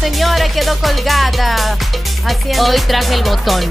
señora quedó colgada haciendo... Hoy traje el botón.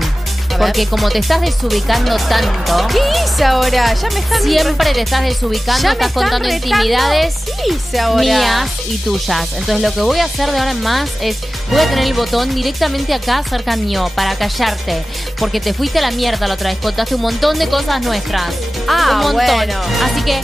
Porque como te estás desubicando tanto, ¿Qué hice ahora? Ya me están... siempre te estás desubicando, ya estás contando retando. intimidades ¿Qué hice ahora? mías y tuyas. Entonces lo que voy a hacer de ahora en más es, voy a tener el botón directamente acá cerca mío para callarte. Porque te fuiste a la mierda la otra vez, contaste un montón de cosas nuestras. Ah, un montón. bueno. Así que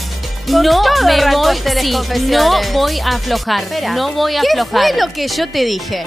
Con no todo me voy, sí, no voy a aflojar. Espera, no voy a ¿Qué aflojar. fue lo que yo te dije?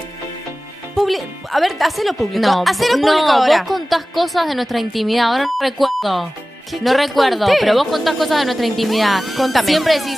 Publi- a ver, hacelo público. No, hacelo público no, ahora. vos contás cosas de nuestra intimidad. Ahora no recuerdo. ¿Qué- no qué recuerdo, conté? pero vos contás cosas de nuestra intimidad. Contame. Siempre decís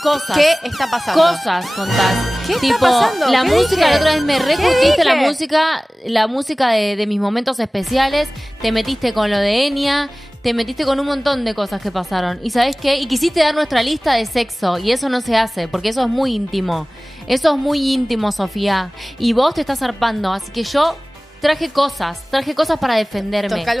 cosas. ¿Qué está pasando? Cosas contás. ¿Qué está pasando? La ¿Qué música, dije? la otra vez me ¿Qué recurtiste la música, la música de, de mis momentos especiales, te metiste con lo de Enya, te metiste con un montón de cosas que pasaron. ¿Y sabes qué? Y quisiste dar nuestra lista de sexo, y eso no se hace, porque eso es muy íntimo. Eso es muy íntimo, Sofía. Y vos te estás zarpando, así que yo traje cosas, traje cosas para defenderme. Toca el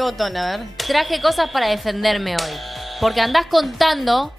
botón, a ver. Traje cosas para defenderme hoy. Porque andás contando.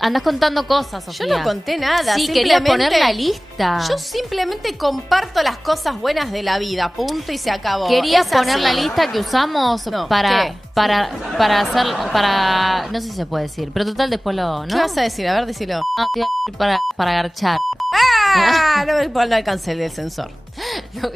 Andás contando cosas, Yo Sofía. no conté nada. Sí, quería poner la lista. Yo simplemente comparto las cosas buenas de la vida, punto y se acabó. Quería Es poner así. la lista que usamos No, para, ¿qué? Para, para hacer, para, no sé si se puede decir, pero total después lo, ¿no? ¿Qué vas a decir? A ver, decilo. No, te iba a decir para, para garchar. Ah, no me no alcancé el sensor.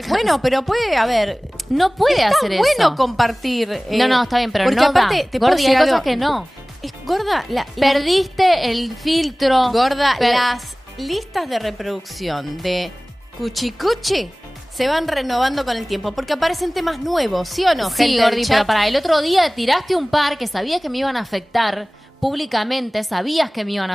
Bueno, pero puede, a ver, No puede está hacer bueno eso. compartir. eh, no, no, está bien, pero porque no aparte da. te puedo Gordi, decir hay cosas que no. Es gorda, la, la- Perdiste el filtro. gorda, Per- las listas de reproducción de Cuchicuchi se van renovando con el tiempo porque aparecen temas nuevos, ¿sí o no? Sí, gente Gordi, pero para el otro día tiraste un par que sabías que me iban a afectar públicamente, sabías que me iban a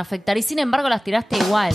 afectar y sin embargo las tiraste igual.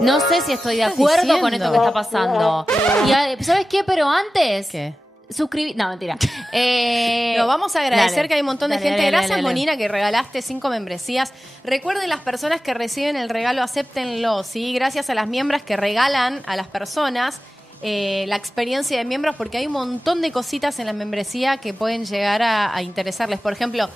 No sé si estoy de acuerdo con esto que está pasando. Y, ah, ¿Sabes qué? Pero antes... ¿Qué? Suscribí... No, mentira. Eh, No, vamos a agradecer dale, que hay un montón de dale, gente. dale, Gracias. Monina, que regalaste cinco membresías. Recuerden, las personas que reciben el regalo, acéptenlo, ¿sí? Gracias a las miembros que regalan a las personas eh, la experiencia de miembros, porque hay un montón de cositas en la membresía que pueden llegar a, a interesarles. Por ejemplo,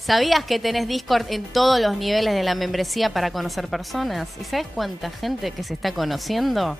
¿sabías que tenés Discord en todos los niveles de la membresía para conocer personas? ¿Y sabes cuánta gente que se está conociendo?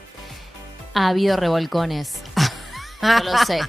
Ha habido revolcones. Yo lo sé.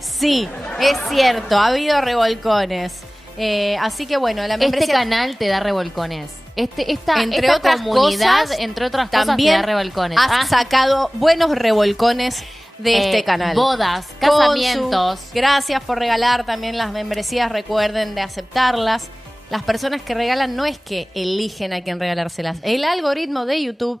Sí, es cierto, ha habido revolcones. Eh, así que bueno, la Este membresía canal te da revolcones. Este, esta, entre esta otras comunidad, cosas, entre otras cosas, te también da revolcones. has Ah, sacado buenos revolcones de eh, este canal. Bodas, su- casamientos. gracias por regalar también las membresías, recuerden de aceptarlas. Las personas que regalan no es que eligen a quién regalárselas. El algoritmo de YouTube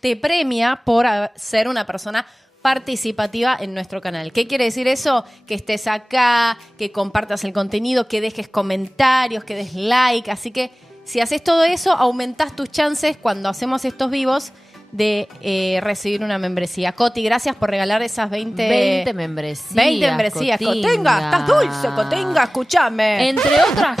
te premia por ser una persona participativa en nuestro canal. ¿Qué quiere decir eso? Que estés acá, que compartas el contenido, que dejes comentarios, que des like. Así que si haces todo eso, aumentas tus chances cuando hacemos estos vivos de eh, recibir una membresía. Coti, gracias por regalar esas 20, 20 membresías. 20 membresías. Cotinga. Cotenga, estás dulce, Cotenga, escúchame. Entre otras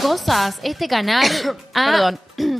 cosas, este canal ha Perdón.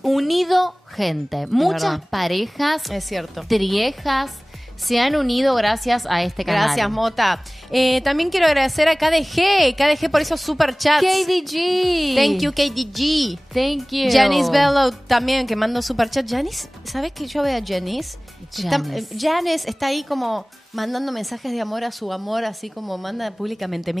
unido gente. Muchas parejas, Es cierto. triejas, se han unido gracias a este canal. Gracias, Mota. Eh, también quiero agradecer a KDG, KDG por esos super chats. KDG. Thank you, KDG. Thank you. Janice Bello también, que mandó super chat. Janice, ¿sabes que yo veo a Janice? Está- Janice. eh, Janice está ahí como mandando mensajes de amor a su amor, así como manda públicamente. Me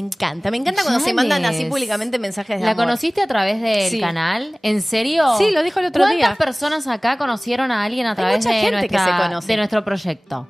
encanta. Me encanta cuando se mandan así públicamente mensajes de ¿La amor. conociste a través del Sí. canal? ¿En serio? Sí, lo dijo el otro ¿Cuántas día. personas acá conocieron a alguien a través mucha de, gente que nuestra- de nuestro proyecto?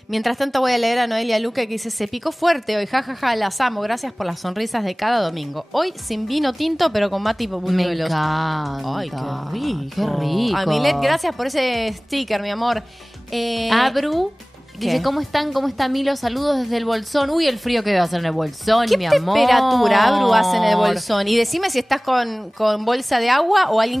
Mientras tanto voy a leer a Noelia Luque que dice, se picó fuerte hoy, jajaja, las amo, gracias por las sonrisas de cada domingo. Hoy sin vino tinto, pero con mate y Me buñuelos. encanta. Ay, qué rico. Qué rico. A Milet, gracias por ese sticker, mi amor. Eh, Abru dice, ¿Qué? ¿cómo están? ¿Cómo está Milo? Saludos desde el Bolsón. Uy, el frío que va a hacer en el Bolsón, ¿Qué mi amor. temperatura, Abru, hace en el bolsón? Y decime si estás con, con bolsa de agua o alguien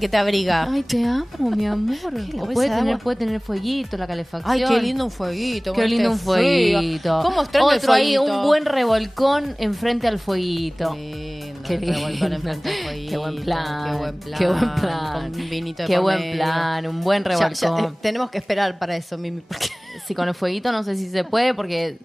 que te abriga. Ay, te amo, mi amor. O puede de tener, puede tener fueguito, la calefacción. Ay, qué lindo un fueguito. Qué lindo un fueguito. ¿Cómo Otro ahí, un buen revolcón enfrente al fueguito. Lindo, Qué el revolcón lindo. enfrente del fueguito. Qué buen plan. Qué buen plan. Qué buen plan. Con un vinito de Qué buen plan. Un buen Ya- revolcón. ya, eh, tenemos que esperar para eso, Mimi. Porque... Si con el fueguito no sé si se puede porque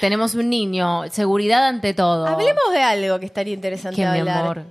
tenemos un niño. Seguridad ante todo. Hablemos de algo que estaría interesante mi hablar. amor.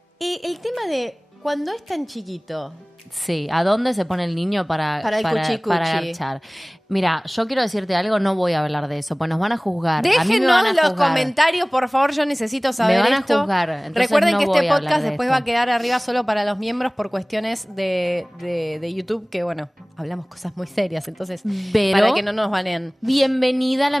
Y el tema de cuando es tan chiquito. Sí, ¿a dónde se pone el niño para, Para el cuchi cuchi. para garchar? Mira, yo quiero decirte algo, no voy a hablar de eso, pues nos van a juzgar. Me Déjenos a los juzgar. comentarios, por favor, yo necesito saber van a esto. juzgar, Recuerden no que este podcast de después esto. va a quedar arriba solo para los miembros por cuestiones de, de- de YouTube, que bueno, hablamos cosas muy serias, entonces, Pero- para que no nos baneen. Bienvenida a la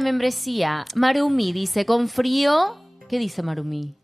membresía. Marumi dice, con frío... ¿Qué dice Marumi?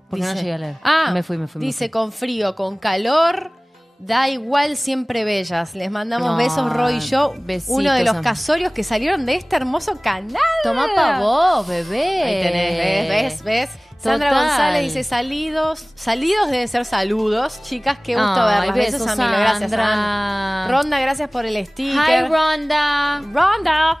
Porque no Dice- llegué a leer. Ah, me fui, me fui. me Dice fui. con frío, con calor, da igual, siempre bellas. Les mandamos No, besos, Roy y yo. besitos, uno de los casorios que salieron de este hermoso canal. Toma pa' vos, bebé. Ahí tenés, ves, ves, ves. Sandra Total. González dice salidos. Salidos debe ser saludos. Chicas, qué gusto Ay, verlas. Besos, besos. Gracias, Sandra. Ronda, gracias por el Hi, sticker. Ronda. Ronda.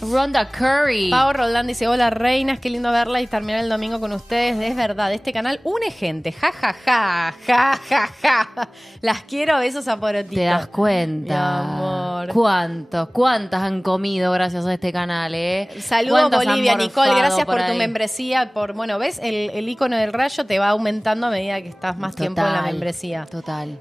Ronda Curry. Pau Roldán dice, hola reinas, qué lindo verla y terminar el domingo con ustedes. Es verdad, este canal une gente. Ja, ja, ja, ja, ja, ja. Las quiero, besos a Porotito. Te das cuenta. Mi amor. ¿Cuántos? ¿Cuántas han comido gracias a este canal, eh? Saludos ¿Cuántas han Bolivia, Nicole, gracias por, tu membresía, por, bueno, ves, el, el icono del rayo te va aumentando a medida que estás más tiempo en la Total, membresía. Total.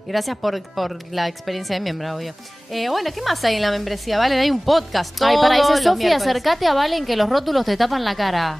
Gracias por, por la experiencia de miembro, obvio. Eh, bueno, ¿qué más hay en la membresía? Valen, hay un podcast. Ay, para dice Sofía, miércoles. acércate a Valen que los rótulos te tapan la cara.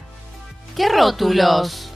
¿Qué rótulos?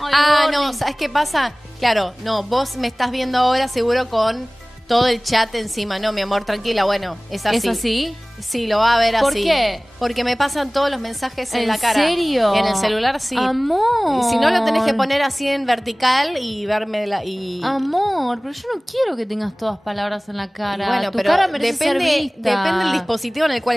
Ay, ah, Bonnie. no, ¿sabes qué pasa? Claro, no, vos me estás viendo ahora seguro con todo el chat encima. No, mi amor, tranquila, bueno, es así. ¿Es así? Sí, lo va a ver ¿Por así. qué? Porque me pasan todos los mensajes en, ¿En la cara. serio? En el celular sí. Amor. Y si no, lo tenés que poner así en vertical y verme la. Y, Amor, pero yo no quiero que tengas todas palabras en la y cara. bueno, tu pero cara merece depende, ser vista. depende del dispositivo en el cual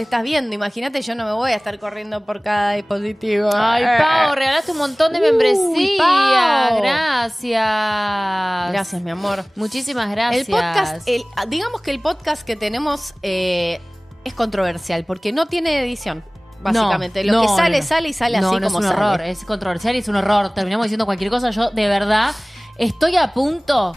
estás viendo. Imagínate, yo no me voy a estar corriendo por cada dispositivo. Ay, Pau, regalaste un montón de Uy. Pau. Gracias. Gracias, mi amor. Muchísimas gracias. El podcast, el- digamos que el podcast que tenemos eh, es controversial porque no tiene edición, básicamente. No, Lo que sale, no, sale y sale no, así no como es un sale. horror, es controversial y es un horror. Terminamos diciendo cualquier cosa. Yo, de verdad, estoy a punto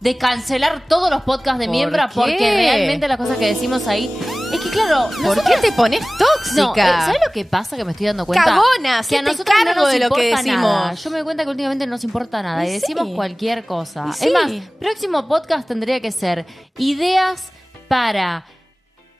de cancelar todos los podcasts de ¿Por miembros qué? porque realmente las cosas que decimos ahí. Es que, claro, ¿Por nosotras- qué te pones tóxica? No, eh, ¿sabes lo que pasa? Que me estoy dando cuenta. Cagona, que a hacete nosotros no cargo nos de lo que importa decimos. nada. Yo me doy cuenta que últimamente no nos importa nada. Y Y sí. decimos cualquier cosa. Y sí. Es más, próximo podcast tendría que ser ideas para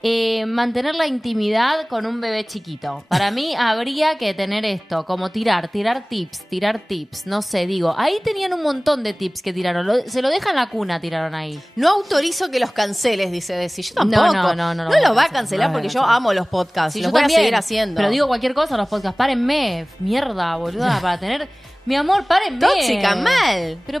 eh, mantener la intimidad con un bebé chiquito. Para mí habría que tener esto, como tirar, tirar tips, tirar tips. No sé, digo, ahí tenían un montón de tips que tiraron. Lo- se lo dejan la cuna, tiraron ahí. No autorizo que los canceles, dice Desi. Yo tampoco. No, no, no, no lo a los va a cancelar, no lo a porque yo amo los podcasts. Sí, los yo voy también, a seguir haciendo. Pero digo cualquier cosa los podcasts. Párenme. Mierda, boluda. Para tener. Mi amor, párenme. Tóxica, mal. Pero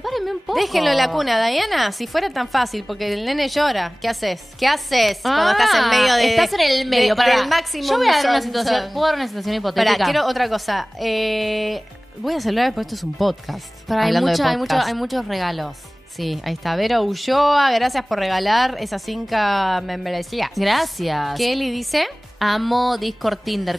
párenme un poco. Déjenlo en la cuna, Diana. Si fuera tan fácil, porque el nene llora. ¿Qué haces? ¿Qué haces cuando Ah, estás en medio de. Estás en el medio. de- para del máximo. Yo voy a dar una situación. son- ¿Puedo dar una situación hipotética? Pará, quiero otra cosa. Eh, voy a celular porque esto es un podcast. Pero hay, hablando de mucha- hay, mucho- podcast. hay muchos regalos. Sí, ahí está. Vero Ulloa, gracias por regalar esas cinco membresías. Gracias. Kelly dice. Amo Discord Tinder.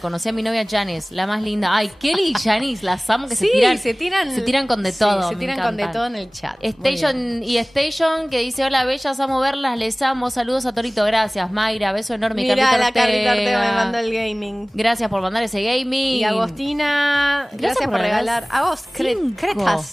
Conocí a mi novia Janice, la más linda. Ay, Kelly y Janice, las amo que sí, se tiran. se tiran. Se tiran con de sí, todo. se tiran con de todo en el chat. Station y Station que dice hola bellas, amo verlas, les amo, saludos a Torito, gracias Mayra, beso enorme. Mira, Carlita la Carlita Ortega. Me mandó el gaming. Gracias por mandar ese gaming. Y Agostina, gracias, por regalar. A vos, cre- cinco.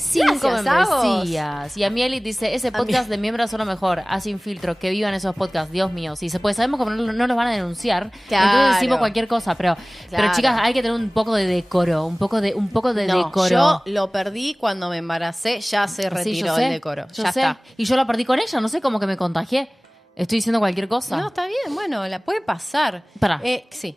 Cinco Gracias, membresías. Y a mi Eli dice, ese podcast de miembros son lo mejor, a sin filtro, que vivan esos podcasts, Dios mío. Sí, se puede, sabemos que no, no los van a denunciar, Claro. entonces decimos cualquier cosa, pero, pero chicas, hay que tener un poco de decoro, un poco de, un poco de No, decoro. yo lo perdí cuando me embaracé, ya se retiró el decoro. yo ya sé. está. Y yo lo perdí con ella, no sé cómo que me contagié. Estoy diciendo cualquier cosa. No, está bien, bueno, la puede pasar. Pará. Eh, sí.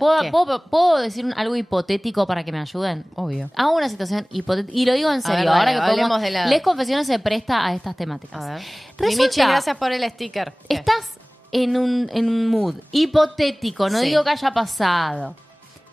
¿Puedo, ¿Qué? puedo- puedo decir un- algo hipotético para que me ayuden? Obvio. Hago una situación hipotética. Y lo digo en serio. ver, ahora dale, que podemos, de la- Les confesiones se presta a estas temáticas. A ver. Resulta, Mimichi, gracias por el sticker. Estás en un, en un mood hipotético. No Sí. digo que haya pasado.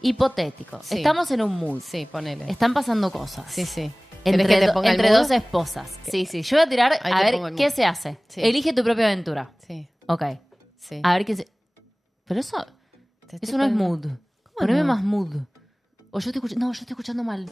Hipotético. Sí. Estamos en un mood. Sí, ponele. Están pasando cosas. Sí, sí. ¿Querés Entre, que te do- ponga el entre mood? dos esposas. Sí, sí. Yo voy a tirar Ahí a te ver el qué mood. se hace. Sí. Elige tu propia aventura. Sí, Ok. sí. A ver qué se... Pero eso... Te Eso no es mood. Poneme no? más mood. O yo estoy escuchando. No, yo estoy escuchando mal.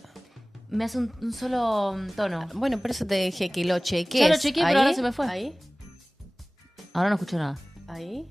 Me hace un, un solo mm, tono. Bueno, por eso te dije que lo cheques. Ya lo chequeé, pero ahora se me fue. Ahí, Ahora no escucho nada. ahí.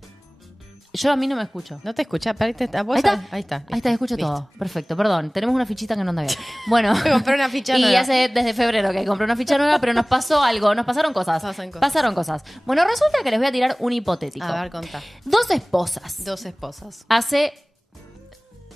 Yo a mí no me escucho. No te escuchas, pero ahí, te- a vos Ahí está. Ahí está. Ahí está, escucho Listo. todo. Perfecto, perdón. Tenemos una fichita que no anda bien. Bueno. Compré una ficha y nueva. hace desde febrero que compré una ficha nueva, pero nos pasó algo. Nos pasaron cosas. Pasan cosas. Pasaron cosas. Bueno, resulta que les voy a tirar un hipotético. A ver, contá. Dos esposas. Dos esposas. Hace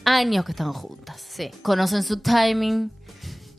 años que están juntas. Sí. Conocen su timing.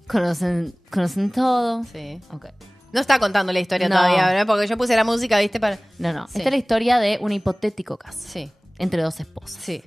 Conocen, conocen todo. Sí. Ok. No está contando la historia No. todavía, ¿verdad? Porque yo puse la música, ¿viste? Para... No, no. Sí. Esta es la historia de un hipotético caso Sí, entre dos esposas. sí.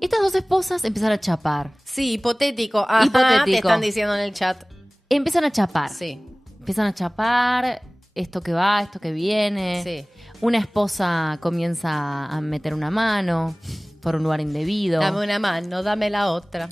Estas dos esposas empiezan a chapar. Sí, hipotético. Ajá, Hipotético. te están diciendo en el chat. Empiezan a chapar. Sí, Empiezan a chapar, esto que va, esto que viene. sí. Una esposa comienza a meter una mano por un lugar indebido. Dame una mano, dame la otra.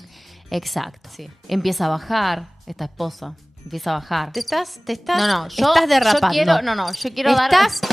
Exacto. Sí. Empieza a bajar esta esposa. Empieza a bajar. Te estás, te estás, No, no, yo, estás derrapando. yo quiero, no, no, yo quiero estás, dar,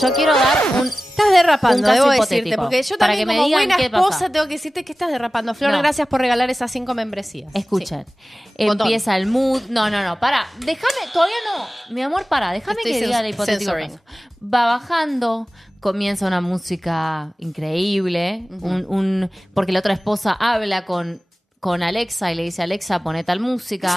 yo quiero dar un, estás derrapando, un debo decirte, porque yo para también me como digan buena esposa tengo que decirte que estás derrapando. Flor, No. gracias por regalar esas cinco membresías. Escuchen, Sí. Empieza el mood. No, no, no, para. Déjame, todavía no. Mi amor, para. Déjame que diga censoring. caso. Va bajando, comienza una música increíble. un, un- porque la otra esposa habla con, con Alexa y le dice: Alexa, pone tal música.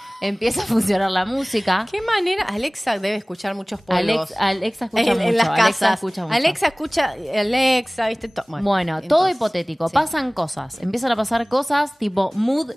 empieza a funcionar la música. ¿Qué manera? Alexa debe escuchar muchos. Alex- Alexa escucha en, mucho. en las Alexa casas. escucha mucho. Alexa escucha, Alexa, ¿viste? To- Bueno, todo entonces, hipotético. sí. Pasan cosas. Empiezan a pasar cosas tipo mood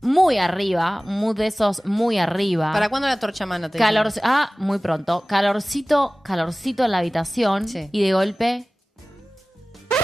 muy arriba. Mood de esos muy arriba. ¿Para cuándo la torcha mano te Calor, dicen? ah, muy pronto. Calorcito, calorcito en la habitación. Sí. Y de golpe,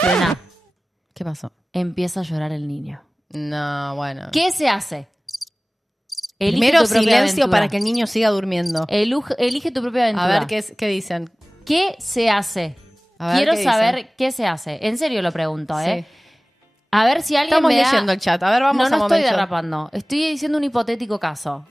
frena. ¿Qué pasó? Empieza a llorar el niño. No, bueno. ¿Qué se hace? Elige Primero tu propia silencio aventura. para que el niño siga durmiendo. Eluj- elige tu propia aventura. A ver qué, es- qué dicen. ¿Qué se hace? A ver Quiero qué saber qué se hace. En serio lo pregunto, ¿eh? Sí. A ver si alguien Estamos me da- leyendo el chat. A ver, vamos no, a no momento. estoy derrapando. Estoy diciendo un hipotético caso.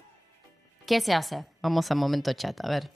¿Qué se hace? Vamos a momento chat, a ver.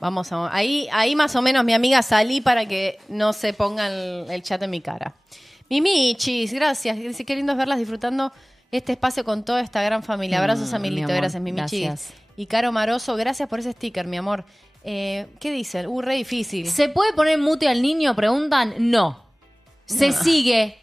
Vamos a ahí, ahí más o menos mi amiga salí para que no se ponga el, el chat en mi cara. Mimichis, gracias. Dice qué lindo es verlas disfrutando este espacio con toda esta gran familia. Abrazos a Mm, mi Milito, gracias, Mimichis. gracias. Y Caro Maroso, gracias por ese sticker, mi amor. Eh, ¿Qué dicen? Uh, re difícil. ¿Se puede poner mute al niño? Preguntan. No. Se sigue,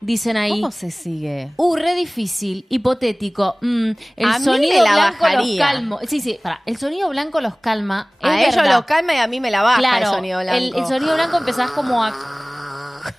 dicen ahí. ¿Cómo se sigue? Uh, re difícil, hipotético. Mm, el A mí sonido me la blanco los calma. Sí, sí, para. El sonido blanco los calma. Es a ellos verdad. lo calma y a mí me la baja claro, el sonido blanco. El, el sonido blanco empezás como a,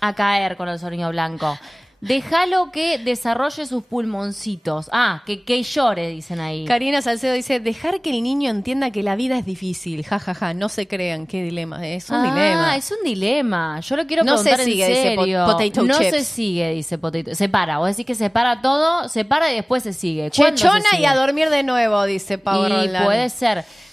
a caer con el sonido blanco. Déjalo que desarrolle sus pulmoncitos. Ah, que, que llore, dicen ahí. Karina Salcedo dice, dejar que el niño entienda que la vida es difícil. Ja, ja, ja. No se crean. Qué dilema. Es un ah, dilema. es un dilema. Yo lo quiero No se sigue, en dice po- serio. potato no chips. se sigue, dice Potato. Se para. Vos decís que se para todo, se para y después se sigue. ¿Cuándo se Chechona y a dormir de nuevo, dice Pau Y puede ser.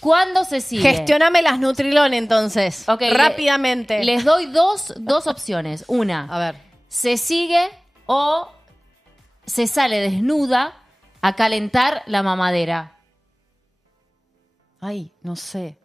¿Cuándo se sigue? Gestioname las Nutrilón entonces. Ok, le- Rápidamente. les doy dos, dos opciones. Una, A ver. se sigue o se sale desnuda a calentar la mamadera. Ay, no sé.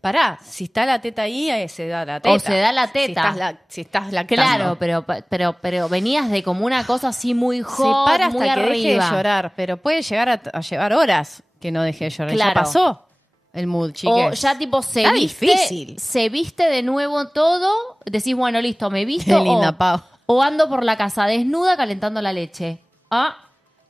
Pará, si está la teta ahí, eh, se da la teta. O se da la Si teta. estás, la, si estás lactando. Claro, pero, pero, pero venías de como una cosa así muy Se hot, para hasta muy que deje de arriba. llorar, pero puede llegar a, a llevar horas que no deje de llorar. Claro. Ya pasó el mood, chiques. O ya tipo se Está viste, difícil. se viste de nuevo todo, decís, bueno, listo, me visto Qué linda, o, Pau. o ando por la casa desnuda calentando la leche. Ah,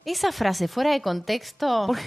Esa frase fuera de contexto.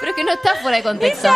pero es que no está fuera de contexto.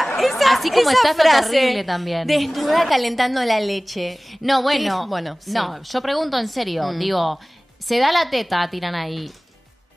Así como esa está, está frase, terrible también. Desnuda calentando la leche. No, bueno, Sí, bueno, sí. no, yo pregunto en serio, Mm. digo, se da la teta, tiran ahí.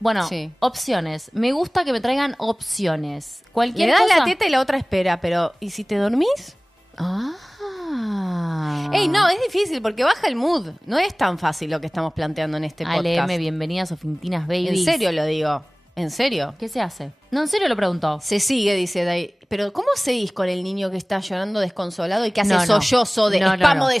Bueno, Sí. opciones. Me gusta que me traigan opciones. Le Cualquier das cosa. la teta y la otra espera, pero ¿y si te dormís? Ah. Ey, no, es difícil porque baja el mood. No es tan fácil lo que estamos planteando en este podcast. ALM, bienvenidas o Fintinas Babies. En serio lo digo. En serio. ¿Qué se hace? No, en serio lo pregunto. Se sigue, dice Dai. Pero ¿cómo seguís con el niño que está llorando desconsolado y que hace No, no. sollozo de No, no, espamo no. de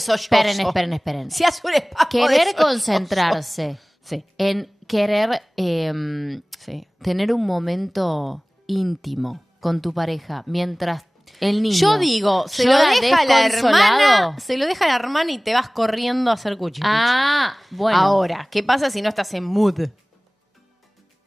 sollozo? Esperen, esperen, esperen. Si hace un espamo de Querer sollozo. concentrarse Sí, en querer em, sí. tener un momento íntimo con tu pareja mientras el niño. Yo digo, se lo deja la hermana, se lo deja la hermana y te vas corriendo a hacer cuchi. Ah, bueno. Ahora, ¿qué pasa si no estás en mood?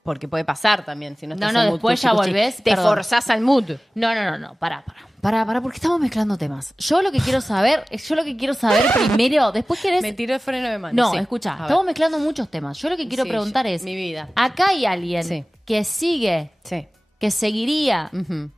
Porque puede pasar también si no estás No, no, en mood. después ya cuchi, cuchi. volvés, Te perdón. forzás al mood. No, no, no, no, pará, pará. Pará, pará, porque estamos mezclando temas. Yo lo que quiero saber, yo lo que quiero saber primero, después querés. Me tiró el freno de mano. No, sí. escucha, A ver. estamos mezclando muchos temas. Yo lo que quiero Sí, preguntar es: mi vida. ¿acá hay alguien Sí. que sigue, Sí. Que seguiría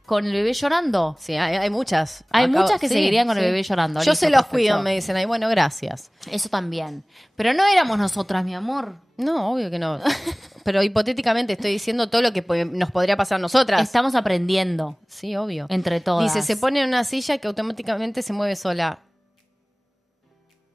con el bebé llorando? Sí, hay, hay muchas. Hay muchas que sí, seguirían con el bebé llorando. Yo Listo, se los perfecto. cuido, me dicen. Ay, bueno, gracias. Eso también. Pero no éramos nosotras, mi amor. No, obvio que no. Pero hipotéticamente estoy diciendo todo lo que nos podría pasar a nosotras. Estamos aprendiendo Sí, obvio. entre todas. Dice, se pone en una silla que automáticamente se mueve sola.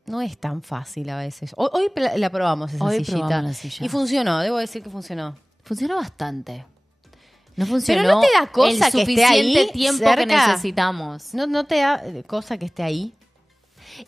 No es tan fácil a veces. Hoy, la probamos esa Hoy sillita. probamos la silla. Y funcionó, debo decir que funcionó. Funcionó bastante. No funcionó Pero no te da cosa el que esté suficiente ahí, tiempo que necesitamos. ¿No, no te da eh, cosa que esté ahí?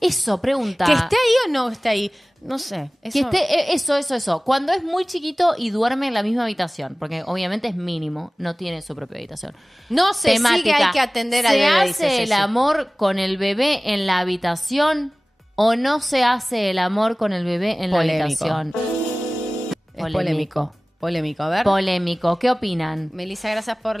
Eso, pregunta. ¿Que esté ahí o no esté ahí? No sé. Que Eso- esté, eh, eso, eso, eso. Cuando es muy chiquito y duerme en la misma habitación, porque obviamente es mínimo, no tiene su propia habitación. No sé, Temática. hay que atender al ¿Se bebé, hace dice el amor con el bebé en la habitación o no se hace el amor con el bebé en Polémico. la habitación? Es polémico. Polémico. A ver. Polémico. ¿Qué opinan? Melissa, gracias por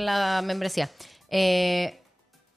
la membresía. Eh,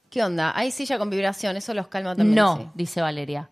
¿Qué onda? Hay silla con vibración, eso los calma también. No, sí. dice Valeria.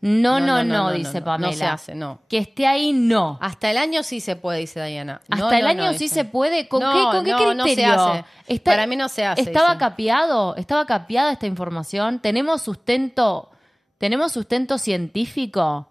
No, no, no, dice no, Pamela. No se hace, no. Que esté ahí, no. Hasta el año sí se puede, dice Diana. Hasta No, el no, año no, sí dice. se puede. ¿Con No, qué, con qué no, criterio? no se hace. Para mí no se hace, Estaba dice. capeado, estaba capeada esta información. Tenemos sustento, tenemos sustento científico.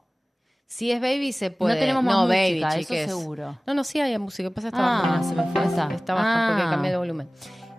Si es baby se puede. No tenemos más no, música, baby, eso seguro. No, no, sí hay música. Pasa está Ah, se me fue esa. Está bajando porque Ah. cambié de volumen.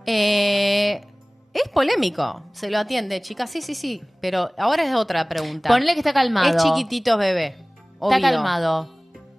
Eh, es polémico. Se lo atiende, chicas. Sí, sí, sí. Pero ahora es otra pregunta. Ponle que está calmado. Es chiquitito bebé. Está calmado.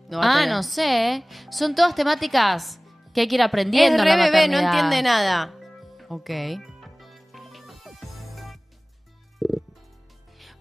No ah, no sé. Son todas temáticas que hay que ir aprendiendo. re bebé, no entiende nada. Ok.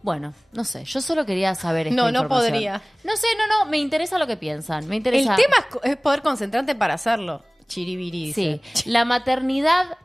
Bueno, no sé. Yo solo quería saber esta No, no información. podría. No sé, no, no. Me interesa lo que piensan. Me interesa. El tema es, poder concentrarte para hacerlo. Chiribiri. Sí, dice. la maternidad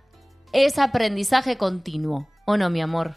es aprendizaje continuo. ¿O no, mi amor?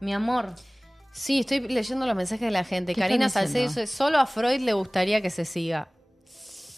Mi amor. Sí, estoy leyendo los mensajes de la gente. ¿Qué Karina están Salcedo dice, solo a Freud le gustaría que se siga.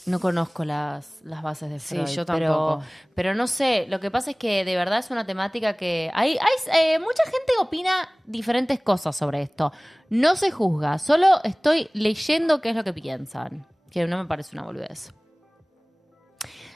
No conozco las, las bases de Sí, Freud. yo Pero, tampoco. pero no sé, lo que pasa es que de verdad es una temática que... Hay, hay eh, mucha gente opina diferentes cosas sobre esto. No se juzga, solo estoy leyendo qué es lo que piensan. Que no me parece una boludez.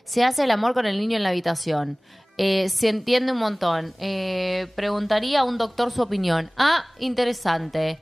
Se hace el amor con el niño en la habitación. Eh, se entiende un montón. Eh, preguntaría a un doctor su opinión. Ah, interesante.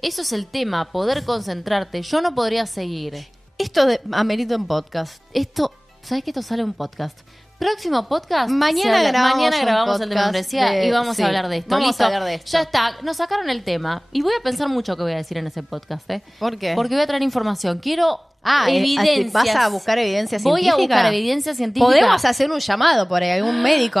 Eso es el tema, poder concentrarte. Yo no podría seguir. Esto de, amerita un podcast. Esto, ¿sabes que esto sale un podcast? Próximo podcast. Mañana habla- grabamos mañana un grabamos el de membresía de- y vamos sí, a hablar de esto. vamos a hablar de esto. Ya está. Nos sacaron el tema y voy a pensar mucho qué voy a decir en ese podcast. ¿eh? ¿Por qué? Porque voy a traer información. Quiero Ah, evidencias. ¿vas a buscar evidencia Voy a científica? buscar evidencia científica. Podemos hacer un llamado por ahí, algún médico,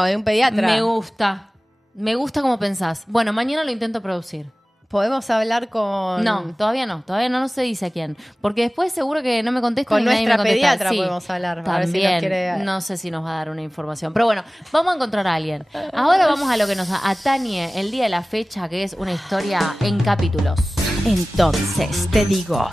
algún pediatra. Me gusta. Me gusta como pensás. Bueno, mañana lo intento producir. Podemos hablar con. No, todavía no, todavía no, no se dice a quién. Porque después seguro que no me contestan Con y nadie me nuestra contesta. pediatra podemos hablar, a ver si nos También, quiere- no sé si nos va a dar una información. Pero bueno, vamos a encontrar a alguien. Ahora vamos a lo que nos atañe el día de la fecha, que es una historia en capítulos. Entonces, te digo.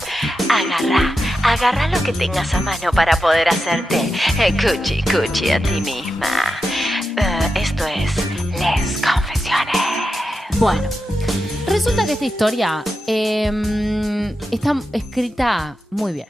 Agarra, agarra lo que tengas a mano para poder hacerte eh, cuchi cuchi a ti misma. Eh, esto es Les Confesiones. Bueno, resulta que esta historia eh, está escrita muy bien.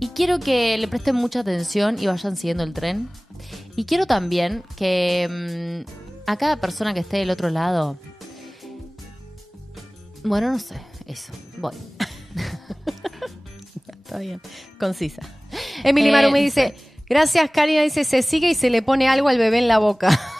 Y quiero que le presten mucha atención y vayan siguiendo el tren. Y quiero también que mm, a cada persona que esté del otro lado. Bueno, no sé, eso. Voy. Está bien. Concisa. Emily Eh, Maru me dice, gracias Karina, dice, se sigue y se le pone algo al bebé en la boca.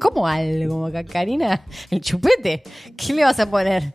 ¿Cómo algo, Karina? ¿El chupete? ¿Qué le vas a poner?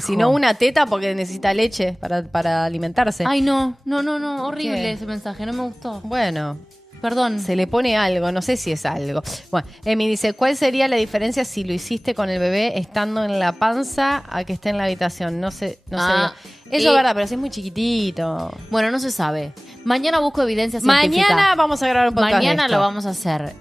Si no, una teta porque necesita leche para, para alimentarse. Ay, no, no, no, no. Horrible ¿Qué? ese mensaje, no me gustó. Bueno, Perdón. se le pone algo, no sé si es algo. Bueno, Emi dice, ¿cuál sería la diferencia si lo hiciste con el bebé estando en la panza a que esté en la habitación? No sé, no Ah, sé. Eso y- es verdad, pero si es muy chiquitito. Bueno, no se sabe. Mañana busco evidencia científica. Mañana vamos a grabar un podcast. de Mañana esto. lo vamos a hacer.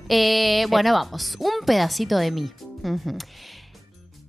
Eh, bueno, vamos. Un pedacito de mí.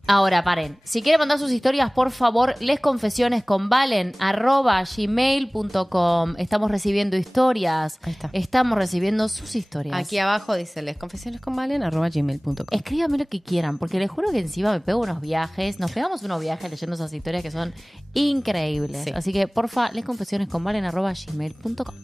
Ahora, paren. Si quieren mandar sus historias, por favor, les confesiones con valen arroba gmail.com. Estamos recibiendo historias. Ahí está. Estamos recibiendo sus historias. Aquí abajo dice les confesiones con Valen arroba gmail.com. Escríbame lo que quieran, porque les juro que encima me pego unos viajes. Nos pegamos unos viajes leyendo esas historias que son increíbles. Sí. Así que, porfa, les confesiones con valen arroba gmail.com.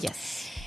Yes.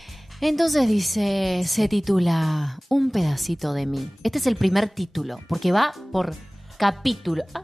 Entonces dice, se titula Un pedacito de mí. Este es el primer título, porque va por capítulo. Ah,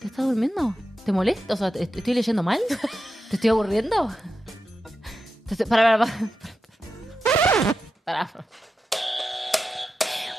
¿Te estás durmiendo? ¿Te molesta? O sea, ¿te- ¿estoy leyendo mal? ¿Te estoy aburriendo? Para, para, para. Para.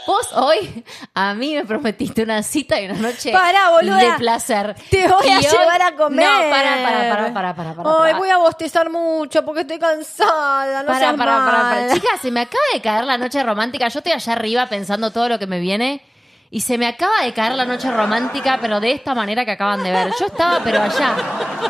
Vos hoy a mí me prometiste una cita y una noche Pará, boluda. de placer. Te voy Y a hoy- llevar a comer. No, para, para, para, para, para, para. Ay, para. voy a bostezar mucho porque estoy cansada. No Para, seas para, para, para. mala. Chicas, se me acaba de caer la noche romántica. Yo estoy allá arriba pensando todo lo que me viene. Y se me acaba de caer la noche romántica, pero de esta manera que acaban de ver. Yo estaba, pero allá,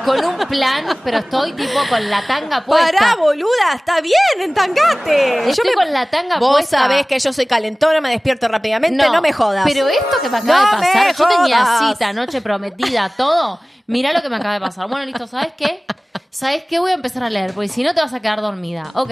con un plan, pero estoy tipo con la tanga puesta. Pará, boluda, está bien, entangate. Estoy con la tanga Vos puesta. sabés que yo soy calentona, me despierto rápidamente, no, me jodas. Pero esto que me acaba No de pasar, me yo tenía cita, noche prometida, todo. Mirá lo que me acaba de pasar. Bueno, listo, ¿sabes qué? ¿Sabes qué? Voy a empezar a leer, porque si no te vas a quedar dormida. Ok,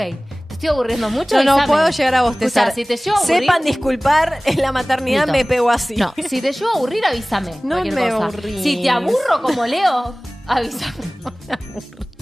estoy aburriendo mucho. Yo no avísame. puedo llegar a bostezar. Escuchá, si te llevo a aburrir, Sepan disculpar, en la maternidad Listo. me pego así. No, si te llevo a aburrir, avísame. No me cosa. aburrís. Si te aburro como Leo, avísame.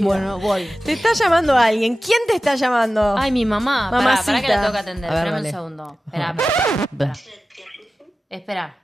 Bueno, voy. Te está llamando alguien. ¿Quién te está llamando? Ay, mi mamá. Pará, Mamacita. pará que la tengo que atender. Espérame vale. un segundo. Espera, espera. Espera.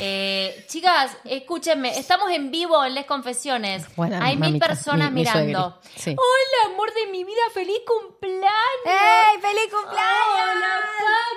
Eh, chicas, escúchenme, estamos en vivo en Les Confesiones. Buena, Hay mil personas mi- mi mirando. Sí. Hola, amor de mi vida, feliz cumpleaños. ¡Ey, feliz cumpleaños! Hola,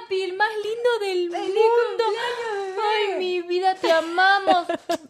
papi, el más lindo del mundo. Ay, mi vida, te amamos.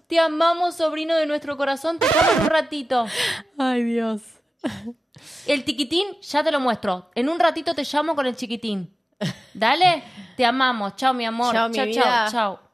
Te amamos, sobrino de nuestro corazón. Te llamo en un ratito. Ay, Dios. El tiquitín, ya te lo muestro. En un ratito te llamo con el chiquitín. Dale, te amamos. Chao, mi amor. Chao, mi chao, vida. chao, chao.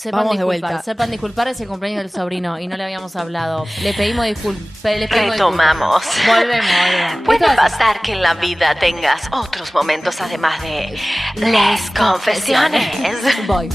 Sepan Vamos de disculpar, vuelta. sepan disculpar, es el cumpleaños del sobrino y no le habíamos hablado. Le pedimos disculpas. Le pedimos Retomamos. disculpas. Volvemos, volvemos. Puede Esto es- pasar que en la vida tengas otros momentos además de Les Confesiones. Voy.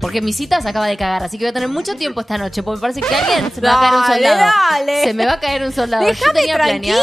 Porque mi cita se acaba de cagar, así que voy a tener mucho tiempo esta noche. Porque me parece que alguien se me va a caer un Dale, soldado. dale. Se me va a caer un soldado. Yo Déjame tenía planeado.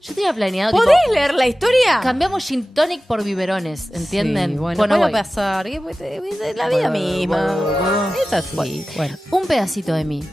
Yo tenía planeado. tipo, ¿Podés leer la historia? Cambiamos gin tonic por biberones, ¿entienden? Sí, bueno, Bueno, puede voy. pasar. ¿Qué puede- Es la vida misma. Es así. Bueno. Un pedacito de mí.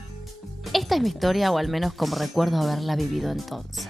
Esta es mi historia, o al menos como recuerdo haberla vivido entonces.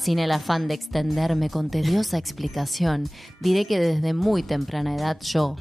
Sin el afán de extenderme con tediosa explicación, diré que desde muy temprana edad yo,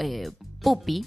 eh, Pupi,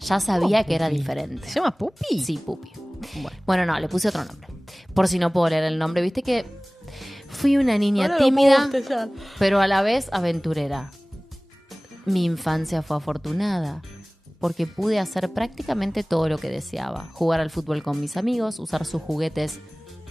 ya sabía que era Pupi? diferente. ¿Se llama Pupi? Sí, Pupi. Bueno. Bueno, no, le puse otro nombre. Por si no puedo leer el nombre. Viste que fui una niña Ahora tímida, pero a la vez aventurera. Mi infancia fue afortunada porque pude hacer prácticamente todo lo que deseaba. Jugar al fútbol con mis amigos, usar sus juguetes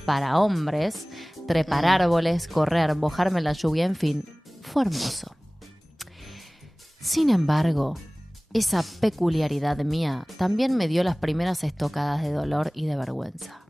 para hombres, trepar árboles, correr, mojarme en la lluvia, en fin, fue hermoso. Sin embargo, esa peculiaridad mía también me dio las primeras estocadas de dolor y de vergüenza.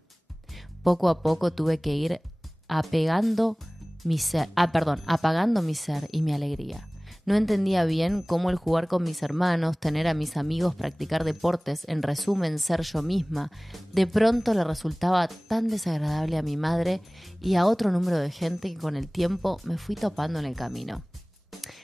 Poco a poco tuve que ir apegando mi ser, ah, perdón, apagando mi ser y mi alegría. No entendía bien cómo el jugar con mis hermanos, tener a mis amigos, practicar deportes, en resumen ser yo misma, de pronto le resultaba tan desagradable a mi madre y a otro número de gente que con el tiempo me fui topando en el camino.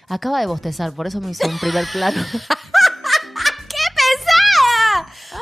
Acaba de bostezar, por eso me hizo un primer plano.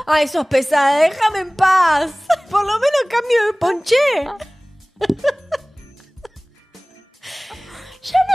Ay, sos pesada, déjame en paz. Por lo menos cambio de ponché.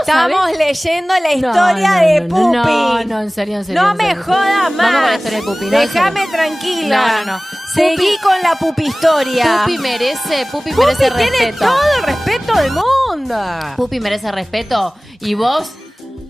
Estamos leyendo la historia No, no, de no, Pupi. No, no, en serio, en serio. No en me jodas más. Vamos con la historia de Pupi. no, Déjame tranquila. No, no, no. Seguí con la Pupi historia. Pupi merece, Pupi Pupi merece tiene respeto. todo el respeto del mundo. Pupi merece respeto y vos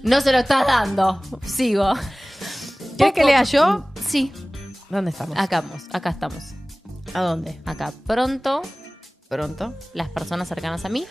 no se lo estás dando. Sigo. ¿Quieres que lea yo? Sí. ¿Dónde estamos? Acá estamos, acá estamos. ¿A dónde? Acá. Pronto, ¿Pronto? las personas cercanas a mí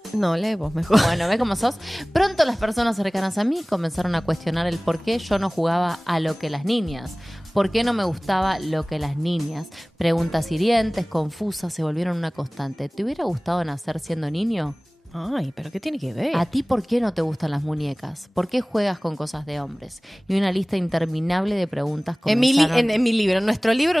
No, lee vos mejor. Bueno, ve cómo sos. Pronto las personas cercanas a mí comenzaron a cuestionar el por qué yo no jugaba a lo que las niñas. ¿Por qué no me gustaba lo que las niñas? Preguntas hirientes, confusas, se volvieron una constante. ¿Te hubiera gustado nacer siendo niño? Ay, pero ¿qué tiene que ver? ¿A ti por qué no te gustan las muñecas? ¿Por qué juegas con cosas de hombres? Y una lista interminable de preguntas En mi, li- en, en mi libro, en nuestro libro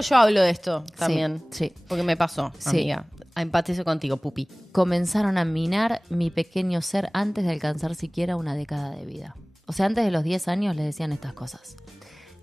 yo hablo de esto también. sí. Porque me pasó, Sí. amiga. Empatizo contigo, pupi. comenzaron a minar mi pequeño ser antes de alcanzar siquiera una década de vida. O sea, antes de los 10 años les decían estas cosas.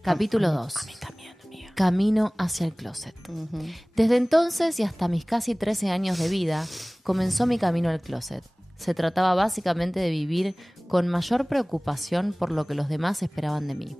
Capítulo 2. A mí también, amiga. Camino hacia el closet. Desde entonces y hasta mis casi 13 años de vida, comenzó mi camino al closet. Se trataba básicamente de vivir con mayor preocupación por lo que los demás esperaban de mí.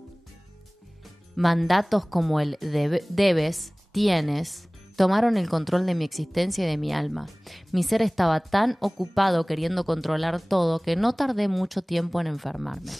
Mandatos como el debe- debes, tienes, tomaron el control de mi existencia y de mi alma. Mi ser estaba tan ocupado queriendo controlar todo que no tardé mucho tiempo en enfermarme.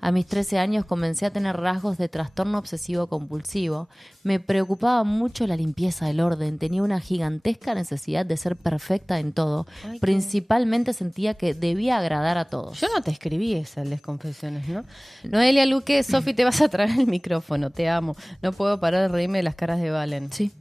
A mis 13 años comencé a tener rasgos de trastorno obsesivo compulsivo. Me preocupaba mucho la limpieza, el orden. Tenía una gigantesca necesidad de ser perfecta en todo. Principalmente sentía que debía agradar a todos. Yo no te escribí esa, les confesiones, ¿no? Noelia Luque, Sofi, te vas a traer el micrófono, te amo. No puedo parar de reírme de las caras de Valen. Sí.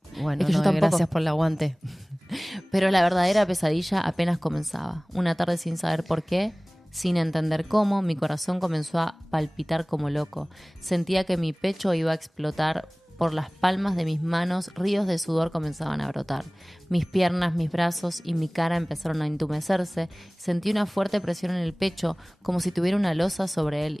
Bueno, Es que yo Noé, tampoco. gracias por el aguante. Pero la verdadera pesadilla apenas comenzaba. Una tarde sin saber por qué, sin entender cómo, mi corazón comenzó a palpitar como loco. Sentía que mi pecho iba a explotar. Por las palmas de mis manos, ríos de sudor comenzaban a brotar. Mis piernas, mis brazos y mi cara empezaron a entumecerse. Sentí una fuerte presión en el pecho, como si tuviera una losa sobre él.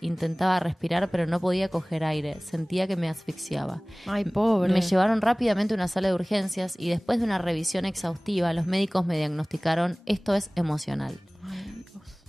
Intentaba respirar, pero no podía coger aire. Sentía que me asfixiaba. Ay, pobre. Me llevaron rápidamente a una sala de urgencias y después de una revisión exhaustiva, los médicos me diagnosticaron esto es emocional.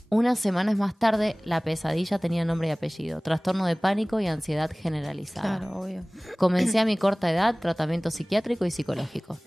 Unas semanas más tarde, la pesadilla tenía nombre y apellido, trastorno de pánico y ansiedad generalizada. Claro, obvio. Comencé a mi corta edad tratamiento psiquiátrico y psicológico.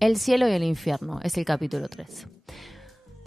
El cielo y el infierno es el capítulo 3.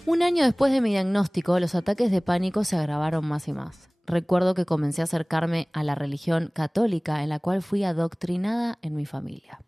Un año después de mi diagnóstico, los ataques de pánico se agravaron más y más. Recuerdo que comencé a acercarme a la religión católica en la cual fui adoctrinada en mi familia.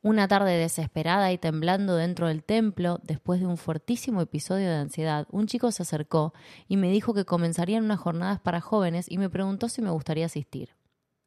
Una tarde desesperada y temblando dentro del templo, después de un fuertísimo episodio de ansiedad, un chico se acercó y me dijo que comenzarían unas jornadas para jóvenes y me preguntó si me gustaría asistir.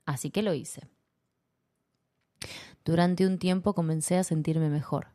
Así que lo hice. Durante un tiempo comencé a sentirme mejor.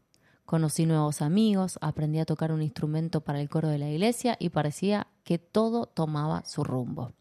Conocí nuevos amigos, aprendí a tocar un instrumento para el coro de la iglesia y parecía que todo tomaba su rumbo.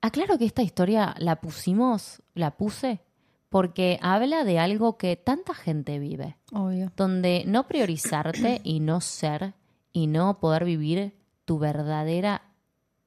Aclaro que esta historia la pusimos, la puse, porque habla de algo que tanta gente vive Obvio. donde no priorizarte y no ser y no poder vivir tu verdadera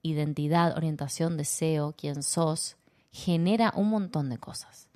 identidad, orientación, deseo, quién sos, genera un montón de cosas.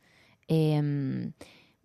Em,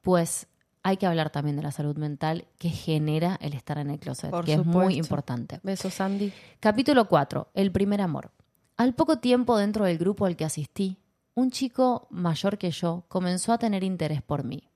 pues hay que hablar también de la salud mental que genera el estar en el closet, Por que es muy importante. Besos, Andy. Capítulo 4. El primer amor. Al poco tiempo dentro del grupo al que asistí, un chico mayor que yo comenzó a tener interés por mí.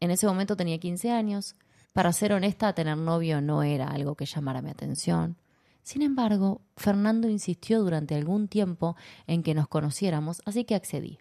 En ese momento tenía 15 años. Para ser honesta, tener novio no era algo que llamara mi atención. Sin embargo, Fernando insistió durante algún tiempo en que nos conociéramos, así que accedí.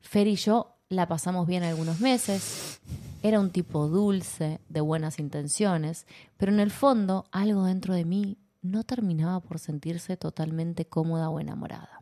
Fer y yo la pasamos bien algunos meses. Era un tipo dulce, de buenas intenciones, pero en el fondo algo dentro de mí no terminaba por sentirse totalmente cómoda o enamorada.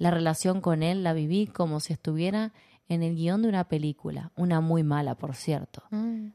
La relación con él la viví como si estuviera en el guion de una película, una muy mala, por cierto.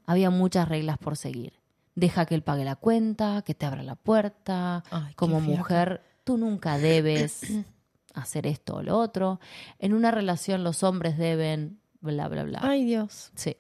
Había muchas reglas por seguir. Deja que él pague la cuenta, que te abra la puerta. Ay, Como mujer, tú nunca debes hacer esto o lo otro. En una relación los hombres deben bla, bla, bla. Ay, Dios. Sí.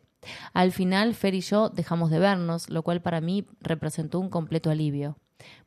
Al final, Fer y yo dejamos de vernos, lo cual para mí representó un completo alivio.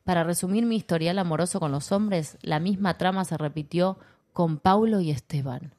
Para resumir mi historial amoroso con los hombres, la misma trama se repitió con Paulo y Esteban.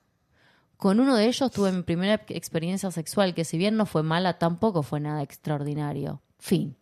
Con uno de ellos tuve mi primera experiencia sexual, que si bien no fue mala, tampoco fue nada extraordinario. Fin.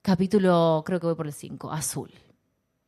Capítulo, creo que voy por el 5, Azul.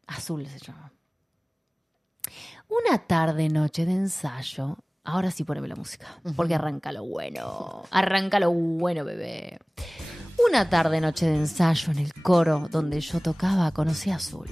Azul se llama. Una tarde noche de ensayo. Ahora sí poneme la música, porque arranca lo bueno. Arranca lo bueno, bebé. Una tarde noche de ensayo en el coro donde yo tocaba conocí a Azul.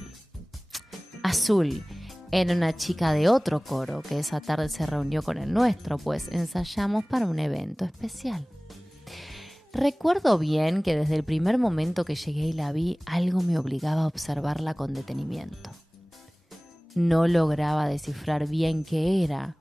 Azul era una chica de otro coro que esa tarde se reunió con el nuestro, pues ensayamos para un evento especial. Recuerdo bien que desde el primer momento que llegué y la vi, algo me obligaba a observarla con detenimiento. No lograba descifrar bien qué era.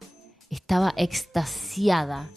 Estaba extasiada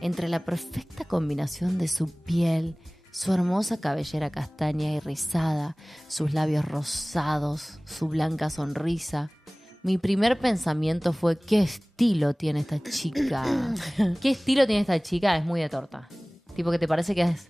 entre la perfecta combinación de su piel, su hermosa cabellera castaña y rizada, sus labios rosados, su blanca sonrisa. Mi primer pensamiento fue, ¿qué estilo tiene esta chica? ¿Qué estilo tiene esta chica? Es muy de torta. Tipo que te parece que es,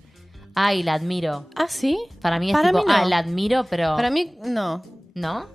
ay, la admiro. ¿Ah, sí? Para mí es Para tipo, mí no. ah, la admiro, pero... Para mí, no. ¿No?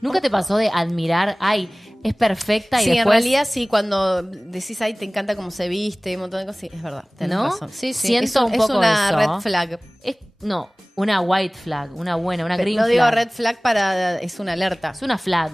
¿Nunca te pasó de admirar, ay, es perfecta y Sí, en realidad sí, cuando decís, ay, te encanta cómo se viste y un montón de cosas, sí, es verdad. tenés ¿No? razón. Sí, sí. Siento es, un es poco una eso. red flag. Es, no, una white flag, una buena, una green no flag. digo red flag para... es una alerta. Es una flag.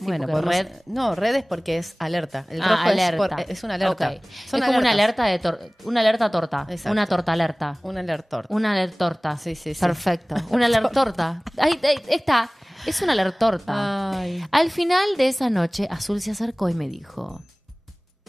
Bueno, podemos- red- No, red es porque es alerta. El Ah, rojo alerta. Es, por- es una alerta. Ok. Son es como una alerta de tor- una alerta torta. Exacto. Una torta alerta. Una alerta. Una alertorta. Sí, sí, sí. Perfecto. Una alertorta. Ahí, ahí está. Es una alertorta. Ay. Al final de esa noche, Azul se acercó y me dijo: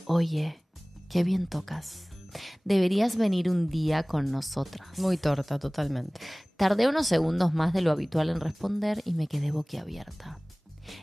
Oye, qué bien tocas. Deberías venir un día con nosotras. Muy torta, totalmente. Tardé unos segundos más de lo habitual en responder y me quedé boquiabierta.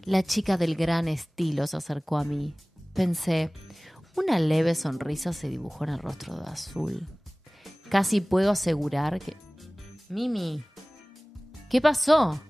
La chica del gran estilo se acercó a mí. Pensé, una leve sonrisa se dibujó en el rostro de Azul. Casi puedo asegurar que... Mimi, ¿qué pasó?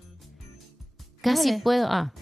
Casi Dale. puedo... Ah,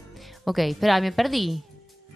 ok, espera, me perdí.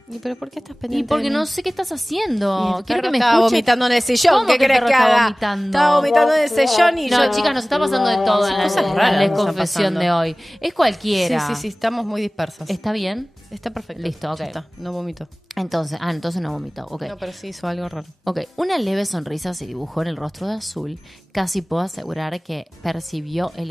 ¿Y pero por qué estás pendiente? Y porque de mí? no sé qué estás haciendo. Quiero que me estaba escuches. vomitando en el sillón. ¿Cómo ¿Qué crees que estaba haga? vomitando? Estaba vomitando en el sillón y No, yo... chicas, nos está pasando de todo en la, raras la están confesión de hoy. Es cualquiera. Sí, sí, sí, estamos muy dispersas. ¿Está bien? Está perfecto. Listo, ok. Ya está, no vomito. Entonces, ah, entonces no vomitó. Ok. No, pero sí hizo algo raro. Ok, una leve sonrisa se dibujó en el rostro de Azul. Casi puedo asegurar que percibió el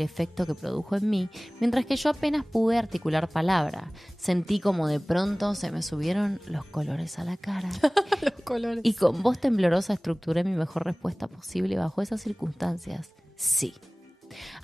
efecto que produjo en mí, mientras que yo apenas pude articular palabra. Sentí como de pronto se me subieron los colores a la cara. Los colores. Y con voz temblorosa estructuré mi mejor respuesta posible bajo esas circunstancias. Sí.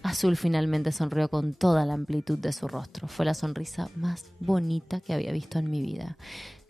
Azul finalmente sonrió con toda la amplitud de su rostro. Fue la sonrisa más bonita que había visto en mi vida.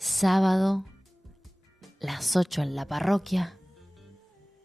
Sábado, las 8 en la parroquia.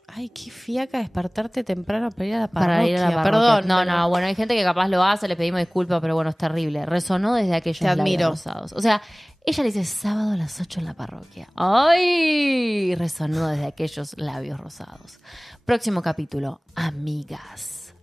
Ay, qué fiaca despertarte temprano para ir a la parroquia. Para ir a la parroquia. Perdón. No, pero- no, bueno, hay gente que capaz lo hace, le pedimos disculpas, pero bueno, es terrible. Resonó desde aquellos Te labios admiro. rosados. O sea, ella le dice sábado a las 8 en la parroquia. ¡Ay! Resonó desde aquellos labios rosados. Próximo capítulo, amigas.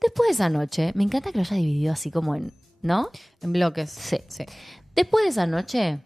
Después de esa noche, me encanta que lo haya dividido así como en, ¿no? En bloques. Sí. Sí. Después de esa noche,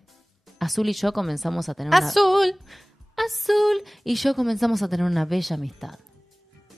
Azul y yo comenzamos a tener una... Azul. Azul y yo comenzamos a tener una bella amistad.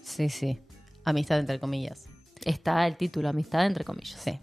Sí, sí. Amistad entre comillas. Está el título, amistad entre comillas. Sí.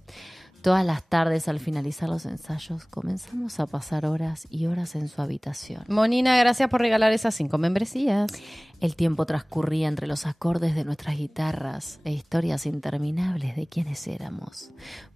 Todas las tardes al finalizar los ensayos comenzamos a pasar horas y horas en su habitación. Monina, gracias por regalar esas cinco membresías. El tiempo transcurría entre los acordes de nuestras guitarras e historias interminables de quiénes éramos.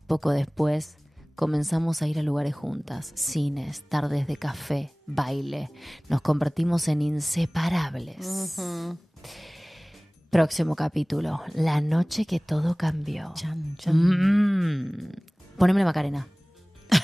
Poco después comenzamos a ir a lugares juntas, cines, tardes de café, baile. Nos convertimos en inseparables. Próximo capítulo, la noche que todo cambió. Chan, chan. Mm. Poneme la Macarena.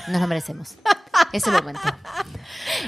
Nos la merecemos. es el momento.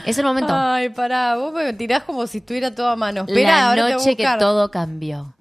Es el momento. Ay, pará, vos me tirás como si estuviera todo a mano. La noche que todo cambió.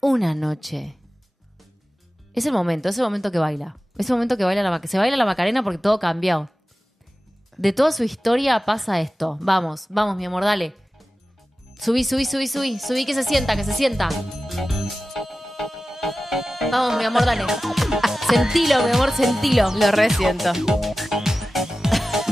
Una noche Es el momento, es el momento que baila. Es el momento que baila la. Se baila la Macarena porque todo cambió. De toda su historia pasa esto. Vamos, vamos, mi amor, dale. Subí, subí, subí, subí. Subí que se sienta, que se sienta. Vamos, mi amor, dale. Sentilo, mi amor, sentilo. Lo resiento.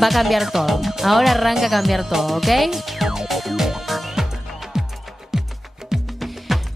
Va a cambiar todo. Ahora arranca a cambiar todo, ¿ok?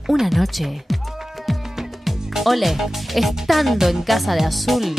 Una noche. Ole, estando en casa de Azul,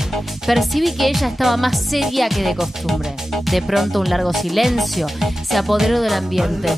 percibí que ella estaba más seria que de costumbre. De pronto un largo silencio se apoderó del ambiente.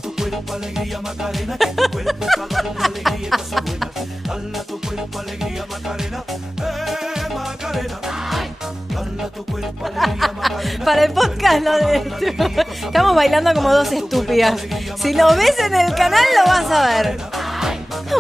Para el podcast lo de... Estamos bailando como dos estúpidas. Si lo ves en el canal lo vas a ver.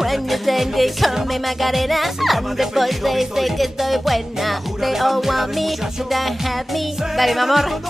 When you think they call me Macarena, and the boys they say que estoy buena. They all want me, they have me. Dale, mi amor.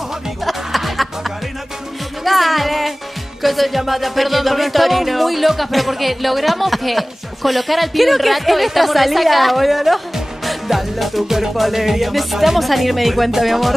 Dale. Cosa llamada Perdón, estamos muy locas, pero porque logramos que colocar al pibe Creo un que rato en esta estamos salida, resacadas. boludo, ¿no? Dale a tu cuerpo alegría. Necesitamos salir, me di cuenta, mi amor.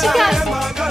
Chicas,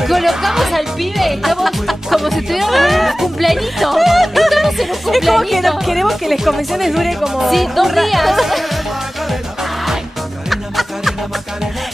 colocamos al pibe, estamos como si estuviéramos en un cumpleañito. Estamos en un Es como que cumpleañito. nos queremos que las convenciones duren como. Sí, dos días.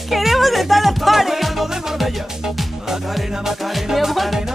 Queremos estar a la party. Mi amor. Ay,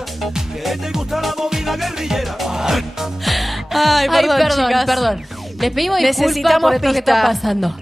Ay, perdón, perdón, chicas. perdón. Les pedimos disculpas Necesitamos por esto que está pasando.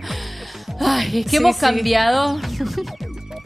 Ay, es que Sí, hemos sí. cambiado.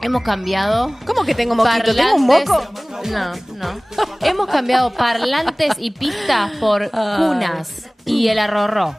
hemos cambiado. ¿Cómo que tengo moquito? ¿Tengo un moco? No, no. Hemos cambiado parlantes y pistas por cunas y el arrorró.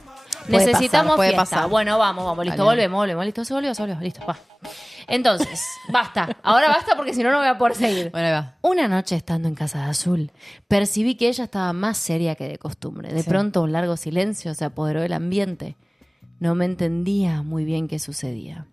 Puede Necesitamos pasar, puede fiesta. pasar. Bueno, vamos, vamos, listo, volvemos, volvemos, listo, se volvió, se volvió, listo, va. Entonces, basta. Ahora basta porque si no, no voy a poder seguir. Bueno, ahí va. Una noche estando en casa de Azul, percibí que ella estaba más seria que de costumbre. De Sí. pronto un largo silencio se apoderó del ambiente. No me entendía muy bien qué sucedía.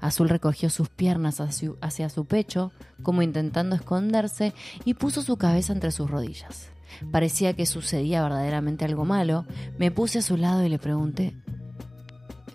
Azul recogió sus piernas hacia su, hacia su pecho, como intentando esconderse, y puso su cabeza entre sus rodillas. Parecía que sucedía verdaderamente algo malo. Me puse a su lado y le pregunté,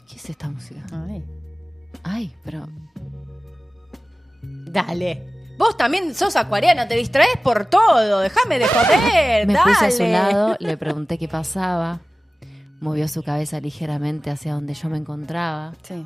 ¿qué es esta música? Ay. Ay, pero Dale. Vos también sos acuariana, te distraes por todo. Déjame de joder. Me dale. puse a su lado, le pregunté qué pasaba. Movió su cabeza ligeramente hacia donde yo me encontraba Sí,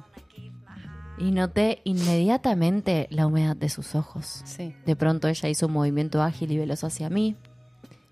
y noté inmediatamente la humedad de sus ojos. sí. De pronto ella hizo un movimiento ágil y veloz hacia mí.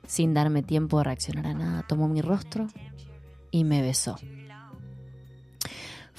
Sin darme tiempo de reaccionar a nada, tomó mi rostro y me besó.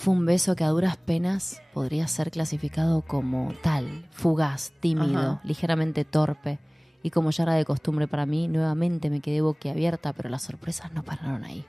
Fue un beso que a duras penas podría ser clasificado como tal, fugaz, tímido, Ajá. ligeramente torpe. Y como ya era de costumbre para mí, nuevamente me quedé boquiabierta, pero las sorpresas no pararon ahí.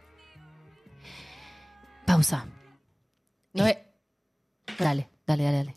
Pausa. No, es- Dale, dale, dale, dale.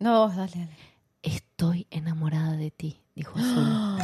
no vos, dale, dale. Estoy enamorada de ti, dijo Azul.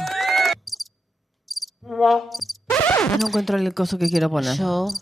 No encuentro el coso que quiero poner. Yo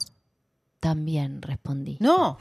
también respondí, No.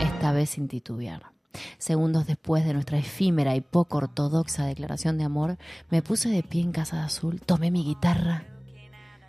esta vez sin titubear. Segundos después de nuestra efímera y poco ortodoxa declaración de amor, me puse de pie en Casa de Azul, tomé mi guitarra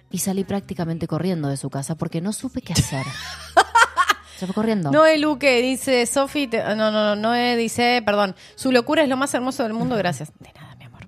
y salí prácticamente corriendo de su casa porque no supe qué hacer. Se fue corriendo. Noé Luque dice, Sofi, te- no, no, no, Noé dice, perdón, su locura es lo más hermoso del mundo, gracias. De nada, mi amor.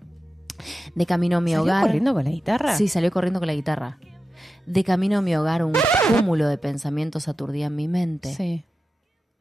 De camino a mi ¿Salió hogar. corriendo con la guitarra? Sí, salió corriendo con la guitarra. De camino a mi hogar, un cúmulo de pensamientos aturdía en mi mente. Sí.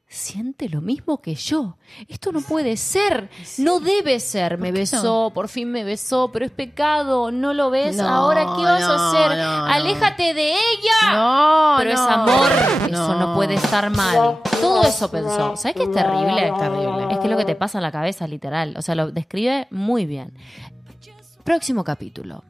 siente lo mismo que yo. Esto no puede ser. No debe ser. Me besó, por fin me besó, pero es pecado. ¿No lo ves? No, Ahora, ¿qué vas a hacer? Aléjate de ella. No, pero es amor. Eso no puede estar mal. Todo eso pensó. ¿Sabes qué es terrible? Terrible. Es que es lo que te pasa en la cabeza, literal. O sea, lo describe muy bien. Próximo capítulo.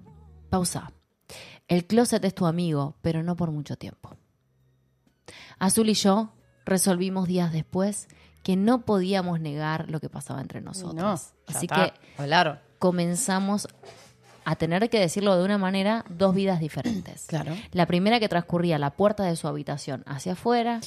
Pausa. El closet es tu amigo, pero no por mucho tiempo. Azul y yo resolvimos días después que no podíamos negar lo que pasaba entre nosotros. No, Así está. que Hablaron. comenzamos a tener que decirlo de una manera, dos vidas diferentes. Claro. La primera que transcurría la puerta de su habitación hacia afuera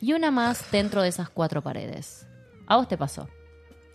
y una más dentro de esas cuatro paredes. ¿A vos te pasó?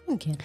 ¿Con quién?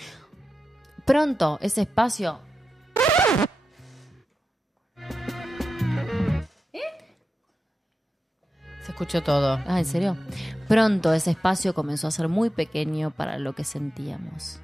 Pronto ese espacio Escuchó todo. Ah, ¿en serio? Pronto ese espacio comenzó a ser muy pequeño para lo que sentíamos.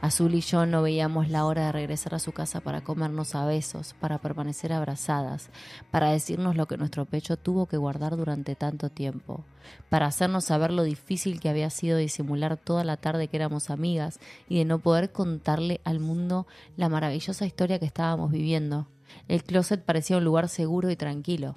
Azul y yo no veíamos la hora de regresar a su casa para comernos a besos, para permanecer abrazadas, para decirnos lo que nuestro pecho tuvo que guardar durante tanto tiempo, para hacernos saber lo difícil que había sido disimular toda la tarde que éramos amigas y de no poder contarle al mundo la maravillosa historia que estábamos viviendo. El closet parecía un lugar seguro y tranquilo.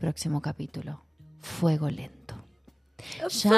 Próximo capítulo. Fuego lento. Ya-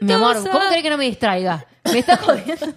Mi amor, ¿cómo querés que no me distraiga? Me está jodiendo.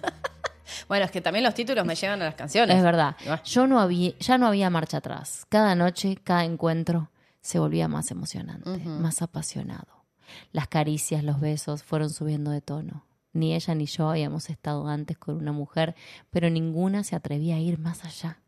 Bueno, es que también los títulos me llevan a las canciones. Es verdad. Yo no había, ya no había marcha atrás. Cada noche, cada encuentro se volvía más emocionante, más apasionado. Las caricias, los besos fueron subiendo de tono. Ni ella ni yo habíamos estado antes con una mujer, pero ninguna se atrevía a ir más allá.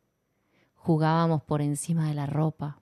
Jugábamos por encima de la ropa.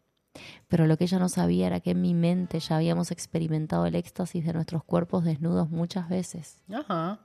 Pero lo que ella no sabía era que en mi mente ya habíamos experimentado el éxtasis de nuestros cuerpos desnudos muchas veces. Ajá.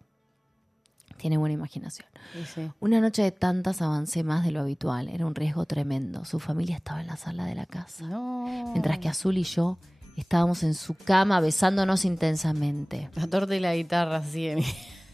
Tiene buena imaginación. Sí, sí. Una noche de tantas avancé más de lo habitual. Era un riesgo tremendo. Su familia estaba en la sala de la casa. No. Mientras que Azul y yo estábamos en su cama besándonos intensamente. La torta y la guitarra, en...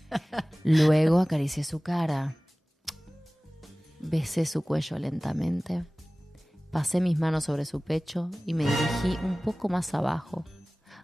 Luego acaricié su cara. Besé su cuello lentamente. Pasé mis manos sobre su pecho y me dirigí un poco más abajo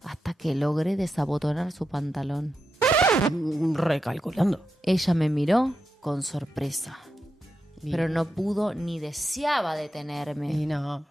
hasta que logré desabotonar su pantalón. Recalculando. Ella me miró con sorpresa, pero no pudo ni deseaba detenerme. Y no.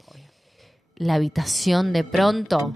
La habitación de pronto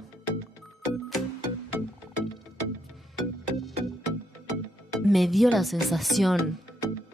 me dio la sensación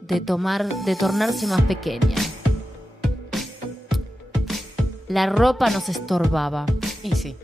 de tomar, de tornarse más pequeña. La ropa nos estorbaba. Y sí.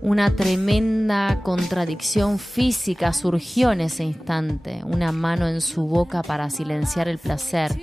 Una tremenda contradicción física surgió en ese instante, una mano en su boca para silenciar el placer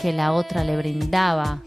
que la otra le brindaba.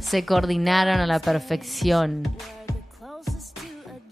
Se coordinaron a la perfección.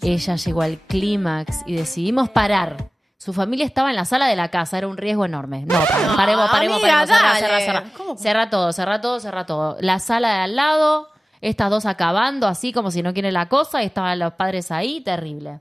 Ella llegó al clímax y decidimos parar. Su familia estaba en la sala de la casa, era un riesgo enorme. No, pa- paremos, paremos, amiga, paremos, cerra, cerra, cerra. Cerra todo, cerra todo, cerra todo. La sala de al lado, estas dos acabando así como si no quieren la cosa, y estaban los padres ahí, terrible.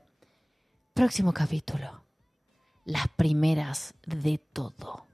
Próximo capítulo. Las primeras de todo.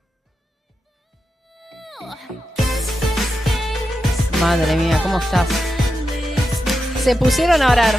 Madre mía, ¿cómo estás? Se pusieron a orar.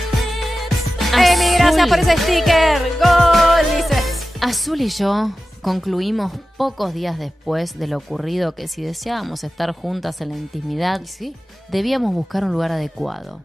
Emi, gracias Azul. por ese sticker. Gol, dice. Azul y yo concluimos pocos días después de lo ocurrido que si deseábamos estar juntas en la intimidad, sí. debíamos buscar un lugar adecuado.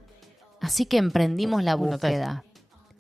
Así que emprendimos la búsqueda.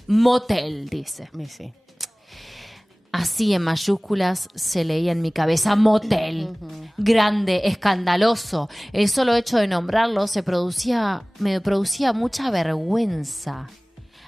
Motel, dice. Sí. Así en mayúsculas se leía en mi cabeza motel. Grande, escandaloso. El solo hecho de nombrarlo se producía, me producía mucha vergüenza.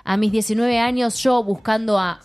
A mis 19 años yo buscando a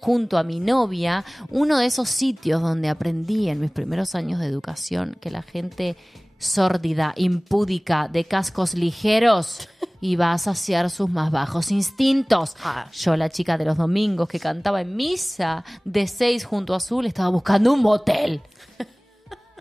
junto a mi novia, uno de esos sitios donde aprendí en mis primeros años de educación que la gente sórdida, impúdica, de cascos ligeros, iba a saciar sus más bajos instintos. Ah. Yo, la chica de los domingos que cantaba en misa de seis junto a Azul, estaba buscando un motel.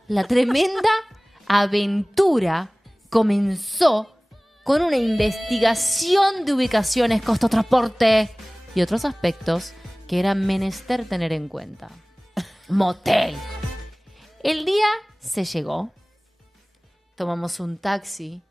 La tremenda aventura comenzó con una investigación de ubicaciones, costo transporte y otros aspectos que era menester tener en cuenta. Motel. El día se llegó. Tomamos un taxi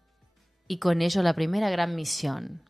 y con ello la primera gran misión.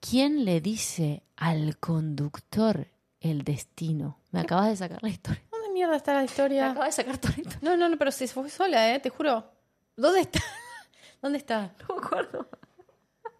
¿Quién le dice al conductor el destino? Me acabas de sacar la historia. ¿Dónde mierda está la Me historia? acabas de sacar toda la historia. No, no, no, pero se fue sola, ¿eh? Te juro. ¿Dónde está? ¿Dónde está? No me acuerdo.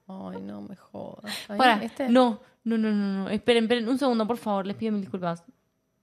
Ay, no me jodas. Ahí, Para, ¿este? no, no, no, no, no. Esperen, esperen, un segundo, por favor, les pido mil disculpas.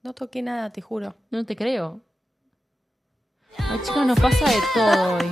No toqué nada, te juro. No te creo. Ay, chicos, nos pasa de todo hoy.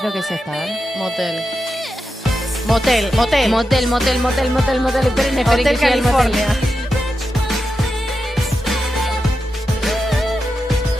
Creo que es esta, ¿eh? Motel. Motel, motel. Motel, motel, motel, motel, motel. Esperen, esperen Hotel que llegue el motel. California.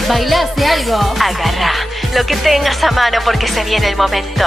Bailase algo. Agarra lo que tengas a mano porque se viene el momento.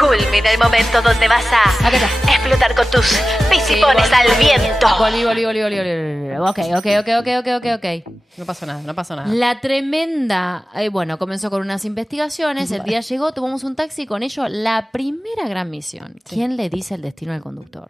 Culmina el momento donde vas a explotar con tus pisipones Sí, al viento. Volví, volví, volví, volví, volví. Ok, ok, ok, ok, ok, ok, ok. No pasó nada, no pasó nada. La tremenda, eh, bueno, comenzó con unas investigaciones, el día llegó, tomamos un taxi y con ello la primera gran misión. ¿Quién le dice el destino al conductor?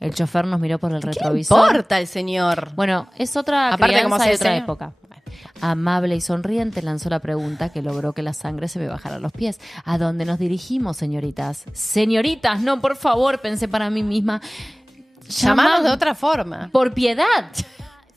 El chofer nos miró por el ¿Qué retrovisor. importa el señor? Bueno, es otra Aparte, crianza como de otra época. Amable y sonriente lanzó la pregunta que logró que la sangre se me bajara a los pies. ¿A dónde nos dirigimos, señoritas? Señoritas, no, por favor, pensé para mí misma. Llamanos Llamad- de otra forma. por piedad.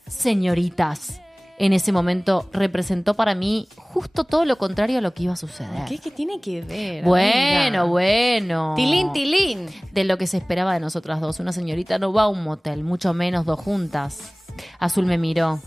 Señoritas. En ese momento representó para mí justo todo lo contrario a lo que iba a suceder. ¿Qué, qué tiene que ver? Bueno, amiga? bueno. Tilín, tilín. De lo que se esperaba de nosotras dos. Una señorita no va a un motel, mucho menos dos juntas. Azul me miró,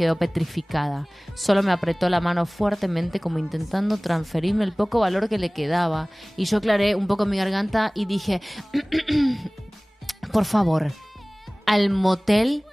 quedó petrificada. Solo me apretó la mano fuertemente como intentando transferirme el poco valor que le quedaba. Y yo aclaré un poco mi garganta y dije, por favor, al motel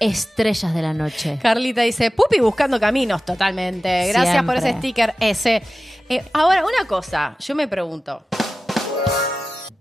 Estrellas de la Noche. Carlita dice, Pupi buscando caminos totalmente. Gracias por ese sticker ese. Eh, ahora, una cosa, yo me pregunto,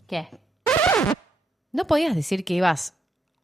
¿Qué? ¿no podías decir que ibas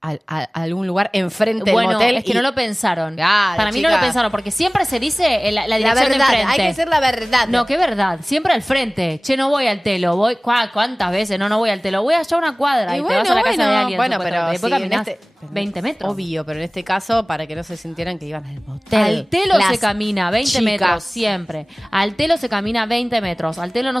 a, a algún lugar enfrente Bueno, del motel? es que y- no lo pensaron. Claro, Para mí no lo pensaron, porque siempre se dice en la, la La dirección de verdad, enfrente. hay que decir la verdad. No, qué verdad. Siempre al frente. Che, no voy al telo. Voy, ¿cuá- ¿Cuántas veces? No, no voy al telo. Voy allá a una cuadra y, Y te vas a la casa de bueno, alguien. Bueno, pero Después sí, en caminás este- 20 metros. Obvio, pero en este caso, para que no se sintieran que iban al motel. Al telo Las se camina 20 chicas. metros, siempre. Al telo se camina 20 metros. Al telo no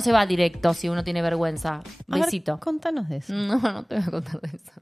se va directo si uno tiene vergüenza. A ver, Besito. contanos de eso. No, no te voy a contar de eso.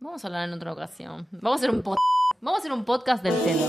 Vamos a hablar en otra ocasión. Vamos a hacer un pod- Vamos a hacer un podcast del telo.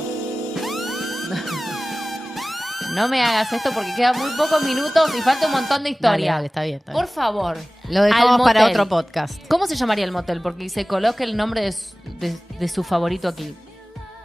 No me hagas esto porque quedan muy pocos minutos y falta un montón de historia. Dale, dale, está bien, está bien. Por favor. Lo dejamos para otro podcast. ¿Cómo se llamaría el motel? Porque se coloque el nombre de su, de- de su favorito aquí.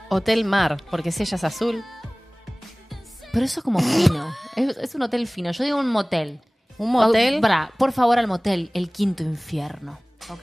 Hotel Mar, porque si ella es azul. Pero eso es como fino. Es, es un hotel fino. Yo digo un motel. Un motel bra, por favor, al motel. El quinto infierno. Ok.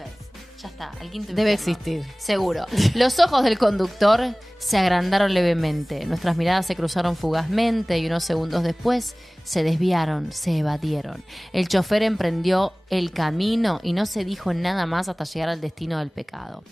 Ya está. El quinto debe infierno. existir. Seguro. Los ojos del conductor se agrandaron levemente. Nuestras miradas se cruzaron fugazmente y unos segundos después se desviaron, se evadieron. El chofer emprendió el camino y no se dijo nada más hasta llegar al destino del pecado.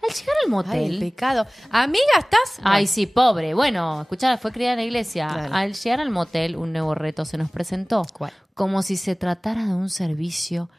Al llegar al Ay, el motel. pecado. Amiga, ¿estás? Ay, sí, pobre. Bueno, escuchá, fue criada en la iglesia. Claro. Al llegar al motel, un nuevo reto se nos presentó. ¿Cuál? Como si se tratara de un servicio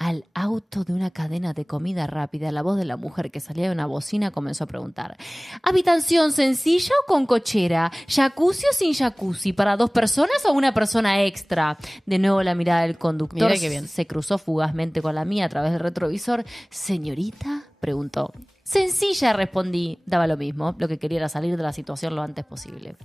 al auto de una cadena de comida rápida. La voz de la mujer que salía de una bocina comenzó a preguntar: ¿Habitación sencilla o con cochera? ¿Jacuzzi o sin jacuzzi? ¿Para dos personas o una persona extra? De nuevo la mirada del conductor bien. se cruzó fugazmente con la mía a través del retrovisor. ¿Señorita? preguntó. Sencilla, respondí. Daba lo mismo. Lo que quería era salir de la situación lo antes posible.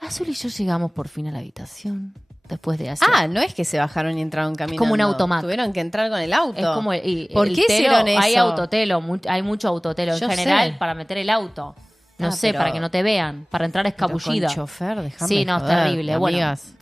Azul y yo llegamos por fin a la habitación. Después de hacer. Ah, no es que se bajaron y entraron caminando. como un automac. Tuvieron que entrar con el auto. Es como el, y- ¿Por el qué telo, hicieron eso? Hay autotelo, mu- hay mucho autotelo Yo en general sé. para meter el auto. No Ah, sé, pero- para que no te vean, para entrar Pero escabullida. Con chofer, déjame Sí, no, es joder, terrible. Bueno, Amigas, sí.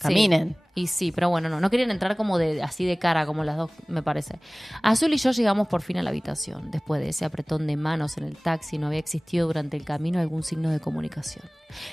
Sí, pero bueno, no, no querían entrar como de así de cara, como las dos, me parece. Azul y yo llegamos por fin a la habitación. Después de ese apretón de manos en el taxi, no había existido durante el camino algún signo de comunicación.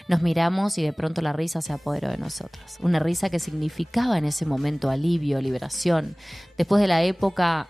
Nos miramos y de pronto la risa se apoderó de nosotras. Una risa que significaba en ese momento alivio, liberación. Después de la época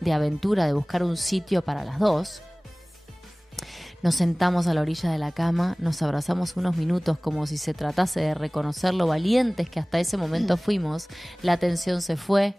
de aventura de buscar un sitio para las dos, nos sentamos a la orilla de la cama, nos abrazamos unos minutos como si se tratase de reconocer lo valientes que hasta ese momento fuimos. La tensión se fue,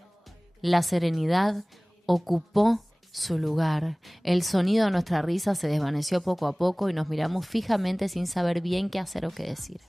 la serenidad ocupó su lugar. El sonido de nuestra risa se desvaneció poco a poco y nos miramos fijamente sin saber bien qué hacer o qué decir.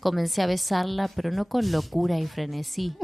Comencé a besarla, pero no con locura y frenesí,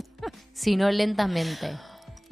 sino lentamente.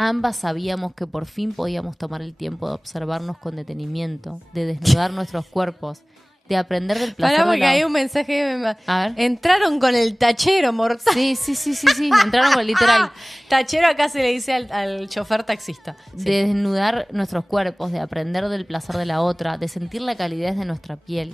Ambas sabíamos que por fin podíamos tomar el tiempo de observarnos con detenimiento, de desnudar nuestros cuerpos, de aprender del placer Pará, de porque la- hay un mensaje que me... A ver. Entraron con el tachero mortal. Sí, sí, sí, sí, sí. Entraron con el literal. Tachero acá se le dice al, al chofer taxista. Sí. De desnudar nuestros cuerpos, de aprender del placer de la otra, de sentir la calidez de nuestra piel,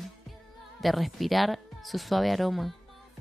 de respirar su suave aroma.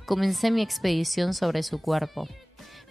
Comencé mi expedición sobre su cuerpo.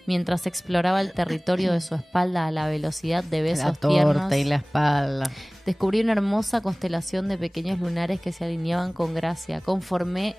Mientras exploraba el territorio de su espalda a la velocidad de la besos tiernos, torta y la espalda. descubrí una hermosa constelación de pequeños lunares que se alineaban con gracia. Conforme,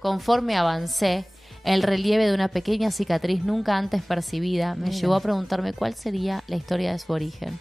conforme avancé, El relieve de una pequeña cicatriz nunca antes percibida me llevó a preguntarme cuál sería la historia de su origen.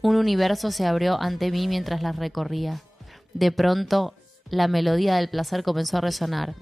Un universo se abrió ante mí mientras la recorría. De pronto, la melodía del placer comenzó a resonar.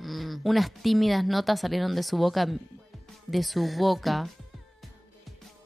Unas tímidas notas salieron de su boca, de su boca,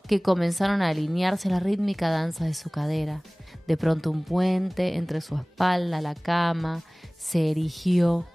que comenzaron a alinearse la rítmica danza de su cadera. De pronto un puente entre su espalda, la cama, se erigió.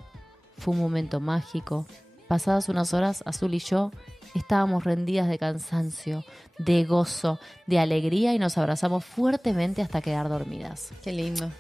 Fue un momento mágico. Pasadas unas horas, Azul y yo estábamos rendidas de cansancio, de gozo, de alegría y nos abrazamos fuertemente hasta quedar dormidas. Qué lindo.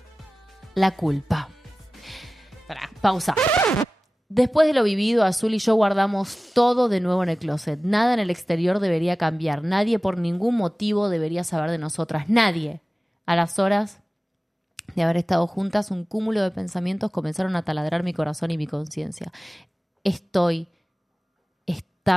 La culpa. Pausa. Después de lo vivido, Azul y yo guardamos todo de nuevo en el closet. Nada en el exterior debería cambiar. Nadie por ningún motivo debería saber de nosotras. Nadie. A las horas de haber estado juntas, un cúmulo de pensamientos comenzaron a taladrar mi corazón y mi conciencia. Estoy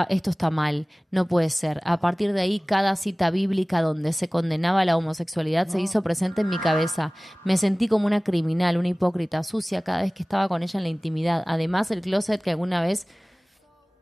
esto está mal, no puede ser. A partir de ahí, cada cita bíblica donde se condenaba la homosexualidad se hizo presente en mi cabeza. Me sentí como una criminal, una hipócrita, sucia cada vez que estaba con ella en la intimidad. Además, el closet que alguna vez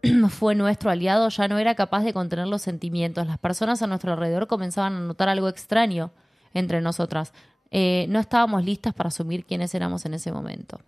fue nuestro aliado ya no era capaz de contener los sentimientos. Las personas a nuestro alrededor comenzaban a notar algo extraño entre nosotras. Eh, no estábamos listas para asumir quiénes éramos en ese momento.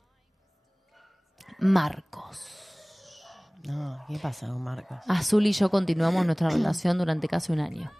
Marcos. No, ¿qué pasa con Marcos? Azul y yo continuamos nuestra relación durante casi un año.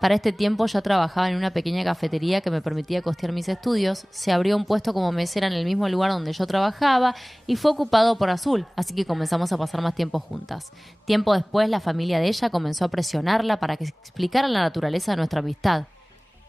Para este tiempo ya trabajaba en una pequeña cafetería que me permitía costear mis estudios. Se abrió un puesto como mesera en el mismo lugar donde yo trabajaba y fue ocupado por Azul, así que comenzamos a pasar más tiempo juntas. Tiempo después, la familia de ella comenzó a presionarla para que explicara la naturaleza de nuestra amistad.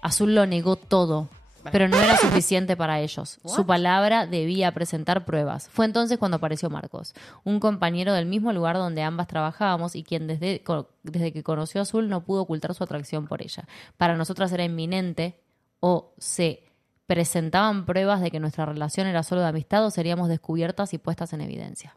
Azul lo negó todo, pero no era suficiente para ellos. Su palabra debía presentar pruebas. Fue entonces cuando apareció Marcos, un compañero del mismo lugar donde ambas trabajábamos y quien desde, desde que conoció a Azul no pudo ocultar su atracción por ella. Para nosotras era inminente o se presentaban pruebas de que nuestra relación era solo de amistad o seríamos descubiertas y puestas en evidencia.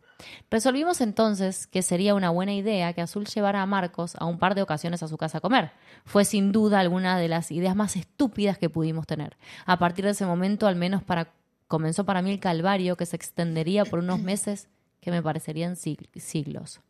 Resolvimos entonces que sería una buena idea que Azul llevara a Marcos a un par de ocasiones a su casa a comer. Fue sin duda alguna de las ideas más estúpidas que pudimos tener. A partir de ese momento, al menos para comenzó para mí el calvario que se extendería por unos meses que me parecerían sig- siglos.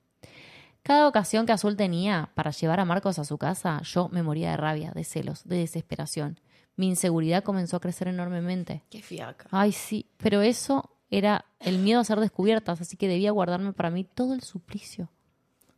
Cada ocasión que Azul tenía para llevar a Marcos a su casa, yo me moría de rabia, de celos, de desesperación. Mi inseguridad comenzó a crecer enormemente. Qué fiaca. Ay, sí, pero eso era el miedo a ser descubiertas, así que debía guardarme para mí todo el suplicio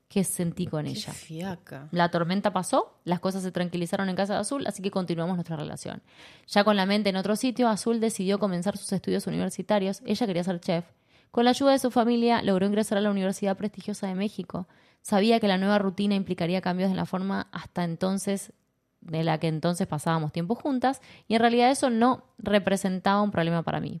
que sentí con Qué ella. fiaca. La tormenta pasó, las cosas se tranquilizaron en casa de Azul, así que continuamos nuestra relación. Ya con la mente en otro sitio, Azul decidió comenzar sus estudios universitarios. Ella quería ser chef. Con la ayuda de su familia, logró ingresar a la Universidad Prestigiosa de México. Sabía que la nueva rutina implicaría cambios en la forma hasta entonces de la que entonces pasábamos tiempo juntas, y en realidad eso no representaba un problema para mí,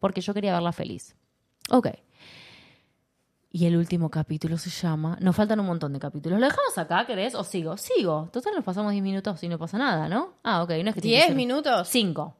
porque yo quería verla feliz. Ok. Y el último capítulo se llama. Nos faltan un montón de capítulos. ¿Lo dejamos acá, querés? ¿O sigo? Sigo. Total, nos pasamos 10 minutos y no pasa nada, ¿no? Ah, ok. No es que tiene que ¿Diez ser- minutos? Cinco.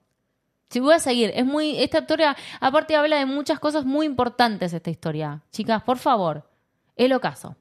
Si voy a seguir. Es muy. Esta historia, aparte, habla de muchas cosas muy importantes, esta historia. Chicas, por favor. El ocaso.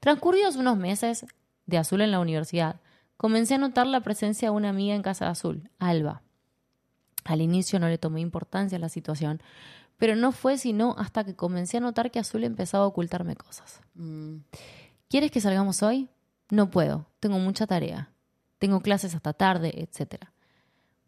Transcurridos unos meses de Azul en la universidad, comencé a notar la presencia de una amiga en casa de Azul, Alba. Al inicio no le tomé importancia a la situación, pero no fue sino hasta que comencé a notar que Azul empezaba a ocultarme cosas. ¿Quieres que salgamos hoy? No puedo, tengo mucha tarea. Tengo clases hasta tarde, etc.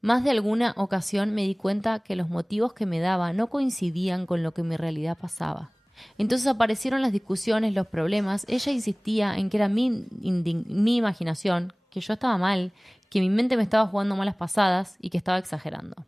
Más de alguna ocasión me di cuenta que los motivos que me daba no coincidían con lo que en mi realidad pasaba. Entonces aparecieron las discusiones, los problemas. Ella insistía en que era mi, mi imaginación, que yo estaba mal, que mi mente me estaba jugando malas pasadas y que estaba exagerando.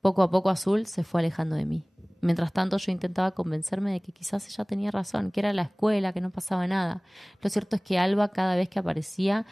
Poco a poco Azul se fue alejando de mí. Mientras tanto yo intentaba convencerme de que quizás ella tenía razón, que era la escuela, que no pasaba nada. Lo cierto es que Alba cada vez que aparecía,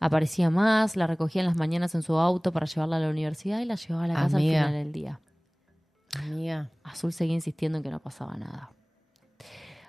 aparecía más, la recogía en las mañanas en su auto para llevarla a la universidad y la llevaba a la casa Amiga. al final del día. Amiga. Azul seguía insistiendo en que no pasaba nada.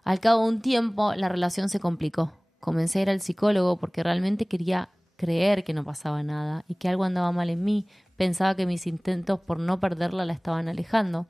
Al cabo de un tiempo, la relación se complicó. Comencé a ir al psicólogo porque realmente quería creer que no pasaba nada y que algo andaba mal en mí. Pensaba que mis intentos por no perderla la estaban alejando.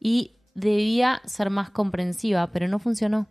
Y debía ser más comprensiva, pero no funcionó.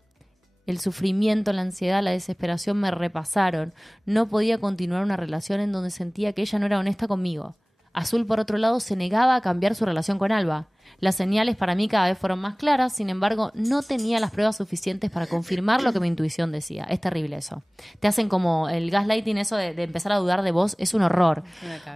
El sufrimiento, la ansiedad, la desesperación me repasaron. No podía continuar una relación en donde sentía que ella no era honesta conmigo. Azul, por otro lado, se negaba a cambiar su relación con Alba. Las señales para mí cada vez fueron más claras, sin embargo, no tenía las pruebas suficientes para confirmar lo que mi intuición decía. Es terrible eso. Te hacen como el gaslighting, eso de, de empezar a dudar de vos, es un horror.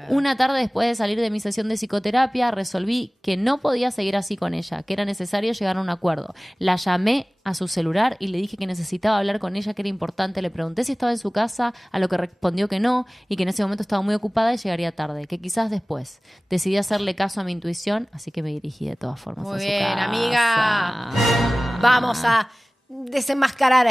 Una tarde después de salir de mi sesión de psicoterapia, resolví que no podía seguir así con ella, que era necesario llegar a un acuerdo. La llamé a su celular y le dije que necesitaba hablar con ella, que era importante. Le pregunté si estaba en su casa, a lo que respondió que no y que en ese momento estaba muy ocupada y llegaría tarde, que quizás después. Decidí hacerle caso a mi intuición, así que me dirigí de todas formas Muy a su bien, casa. amiga. Vamos a desenmascarar a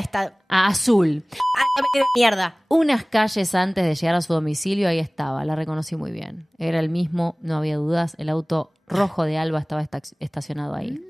esta A Azul. a- mierda. Unas calles antes de llegar a su domicilio, ahí estaba, la reconocí muy bien. Era el mismo, no había dudas, el auto rojo de Alba estaba esta- estacionado ahí.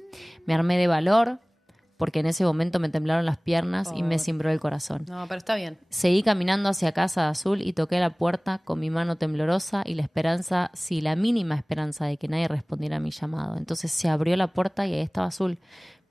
Me armé de valor, porque en ese momento me temblaron las piernas y me cimbró el corazón. No, pero está bien. Seguí caminando hacia casa de azul y toqué la puerta con mi mano temblorosa y la esperanza, sí, la mínima esperanza de que nadie respondiera a mi llamado. Entonces se abrió la puerta y ahí estaba azul,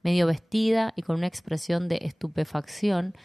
medio vestida y con una expresión de estupefacción.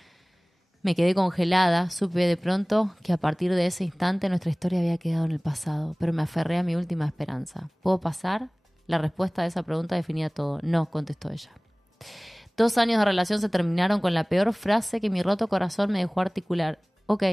Me quedé congelada, supe de pronto que a partir de ese instante nuestra historia había quedado en el pasado, pero me aferré a mi última esperanza. ¿Puedo pasar? La respuesta a esa pregunta definía todo. No, contestó ella. Dos años de relación se terminaron con la peor frase que mi roto corazón me dejó articular. Ok,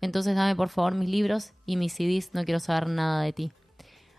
entonces dame por favor mis libros y mis CDs, no quiero saber nada de ti.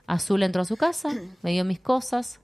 Azul entró a su casa, me dio mis cosas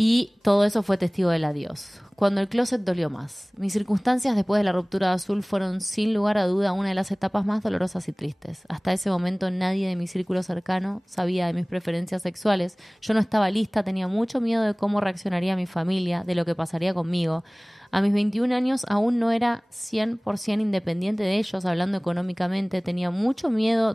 y todo eso fue testigo del adiós. Cuando el closet dolió más. Mis circunstancias después de la ruptura de Azul fueron sin lugar a duda una de las etapas más dolorosas y tristes. Hasta ese momento nadie de mi círculo cercano sabía de mis preferencias sexuales. Yo no estaba lista, tenía mucho miedo de cómo reaccionaría mi familia, de lo que pasaría conmigo. A mis 21 años aún no era 100% independiente de ellos, hablando económicamente. Tenía mucho miedo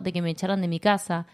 de que me echaran de mi casa.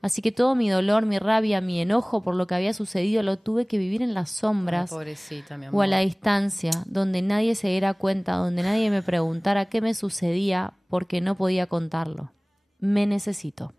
Así que todo mi dolor, mi rabia, mi enojo por lo que había sucedido lo tuve que vivir en las sombras Ay, pobrecita, mi o a la distancia, donde nadie se diera cuenta, donde nadie me preguntara qué me sucedía porque no podía contarlo. Me necesito.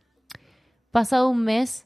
Pasado un mes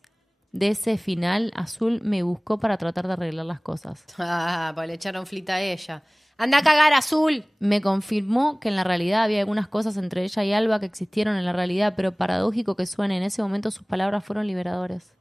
de ese final, Azul me buscó para tratar de arreglar las cosas. Ah, pues le echaron flita a ella. Anda a cagar, azul. Me confirmó que en la realidad había algunas cosas entre ella y Alba que existieron en la realidad, pero paradójico que suene, en ese momento sus palabras fueron liberadores.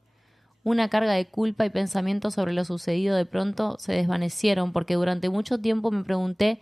Una carga de culpa y pensamiento sobre lo sucedido de pronto se desvanecieron porque durante mucho tiempo me pregunté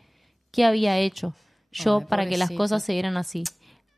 qué había hecho yo Ay, para que las cosas se dieran así.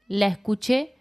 La escuché,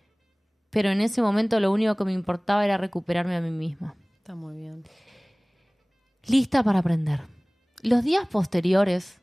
pero en ese momento lo único que me importaba era recuperarme a mí misma Está muy bien. lista para aprender. Los días posteriores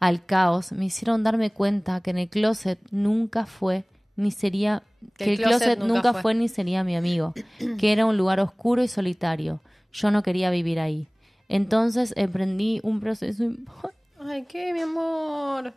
al caos me hicieron darme cuenta que en el closet nunca fue ni sería que el closet, nunca, fue. ni sería mi amigo, que era un lugar oscuro y solitario. Yo no quería vivir ahí. Entonces emprendí un proceso Ay, ¿qué, mi amor?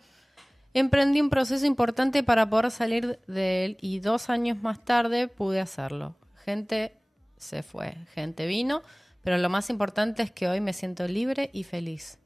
Emprendí un proceso importante para poder salir de él y dos años más tarde pude hacerlo. Gente se fue, gente vino, pero lo más importante es que hoy me siento libre y feliz.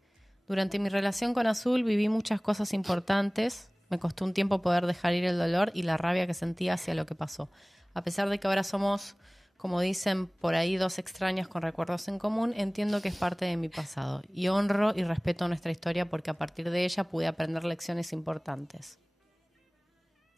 Durante mi relación con Azul viví muchas cosas importantes. Me costó un tiempo poder dejar ir el dolor y la rabia que sentía hacia lo que pasó. A pesar de que ahora somos, como dicen por ahí, dos extraños con recuerdos en común, entiendo que es parte de mi pasado. Y honro y respeto nuestra historia porque a partir de ella pude aprender lecciones importantes.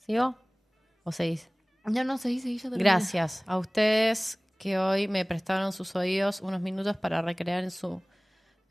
¿Sigo? ¿O seguís? Ya no sé, seguí, yo. Gracias a ustedes que hoy me prestaron sus oídos unos minutos para recrear en su,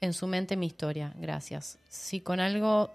en su mente mi historia. Gracias. Si con algo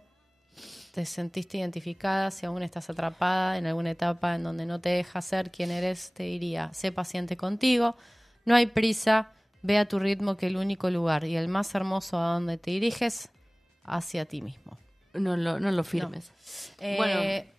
te sentiste identificada, si aún estás atrapada en alguna etapa en donde no te deja ser quien eres, te diría, sé paciente contigo, no hay prisa, ve a tu ritmo que el único lugar y el más hermoso a donde te diriges, hacia ti mismo. No lo, no lo firmes. Bueno. Eh,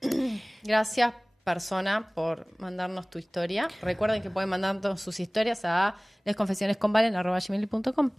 gracias, persona, por mandarnos tu historia. Recuerden que pueden mandarnos sus historias a lesconfesionesconvalen.com.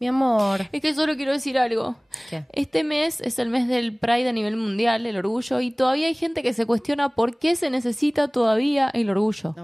Mi amor. Es que solo quiero decir algo. ¿Qué? Este mes es el mes del Pride a nivel mundial, el orgullo, y todavía hay gente que se cuestiona por qué se necesita todavía el orgullo.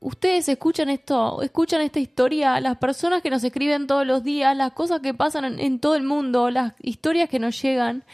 Ustedes escuchan esto, escuchan esta historia, las personas que nos escriben todos los días, las cosas que pasan en, en todo el mundo, las historias que nos llegan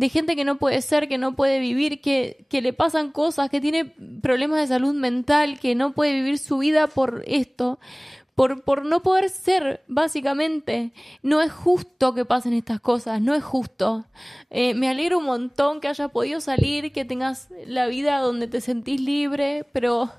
de gente que no puede ser, que no puede vivir, que, que le pasan cosas, que tiene problemas de salud mental, que no puede vivir su vida por esto. Por, por no poder ser, básicamente. No es justo que pasen estas cosas, no es justo. Eh, me alegro un montón que hayas podido salir, que tengas la vida donde te sentís libre, pero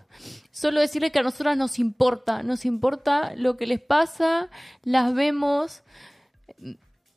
solo decirle que a nosotras nos importa, nos importa lo que les pasa, las vemos.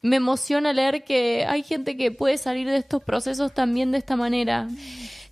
Me emociona leer que hay gente que puede salir de estos procesos también de esta manera.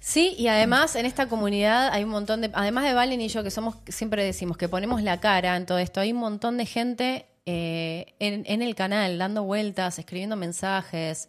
Sí, y además en esta comunidad hay un montón de, además de Valen y yo que somos, siempre decimos que ponemos la cara en todo esto, hay un montón de gente eh, en, en el canal dando vueltas, escribiendo mensajes,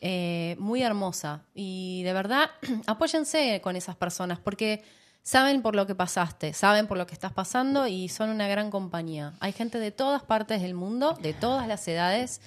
eh, muy hermosa. Y de verdad, apóyense con esas personas porque saben por lo que pasaste, saben por lo que estás pasando y son una gran compañía. Hay gente de todas partes del mundo, de todas las edades,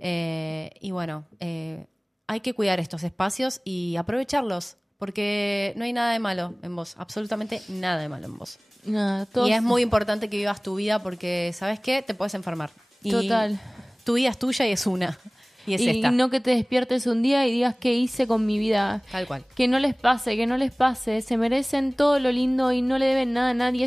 eh, y bueno, eh, hay que cuidar estos espacios y aprovecharlos. Porque no hay nada de malo en vos, absolutamente nada de malo en vos. Nada, todos- Y es muy importante que vivas tu vida porque, ¿sabes qué? Te puedes enfermar. Y Total. Tu vida es tuya y es una. Y es y esta. no que te despiertes un día y digas qué hice con mi vida. Tal cual. Que no les pase, que no les pase. Se merecen todo lo lindo y no le deben nada a nadie.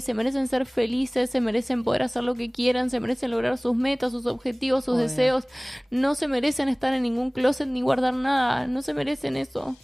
Se merecen ser felices, se merecen poder hacer lo que quieran, se merecen lograr sus metas, sus objetivos, sus Obvio. deseos. No se merecen estar en ningún closet ni guardar nada. No se merecen eso.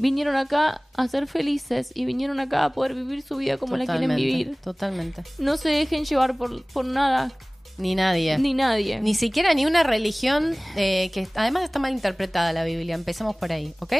Vinieron acá a ser felices y vinieron acá a poder vivir su vida como la quieren vivir. Totalmente. No se dejen llevar por, por nada, Ni nadie. ni nadie. Ni siquiera ni una religión eh, que además está mal interpretada la Biblia. Empecemos por ahí, ¿ok?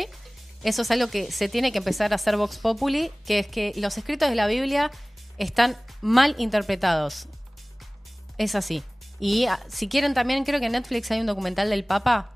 Eso es algo que se tiene que empezar a hacer Vox Populi, que es que los escritos de la Biblia están mal interpretados. Es así. Y ah, si quieren también, creo que en Netflix hay un documental del Papa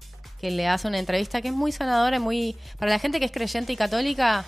que le hace una entrevista que es muy sanadora, muy... Para la gente que es creyente y católica,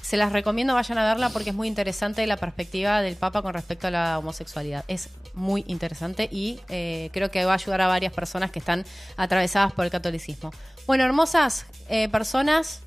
se las recomiendo, vayan a verla porque es muy interesante la perspectiva del Papa con respecto a la homosexualidad. Es muy interesante y eh, creo que va a ayudar a varias personas que están atravesadas por el catolicismo. Bueno, hermosas eh, personas,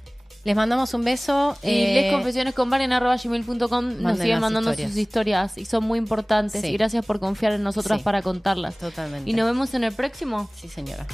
les mandamos un beso. Y eh, lesconfesionesconvalen.gmail.com nos manden siguen las mandando historias. sus historias y son muy importantes. Sí. Y gracias por confiar en nosotras Sí. para contarlas. Totalmente. Y nos vemos en el próximo. Sí, señora.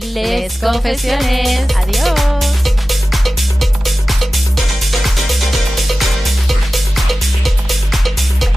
Les Confesiones. Adiós.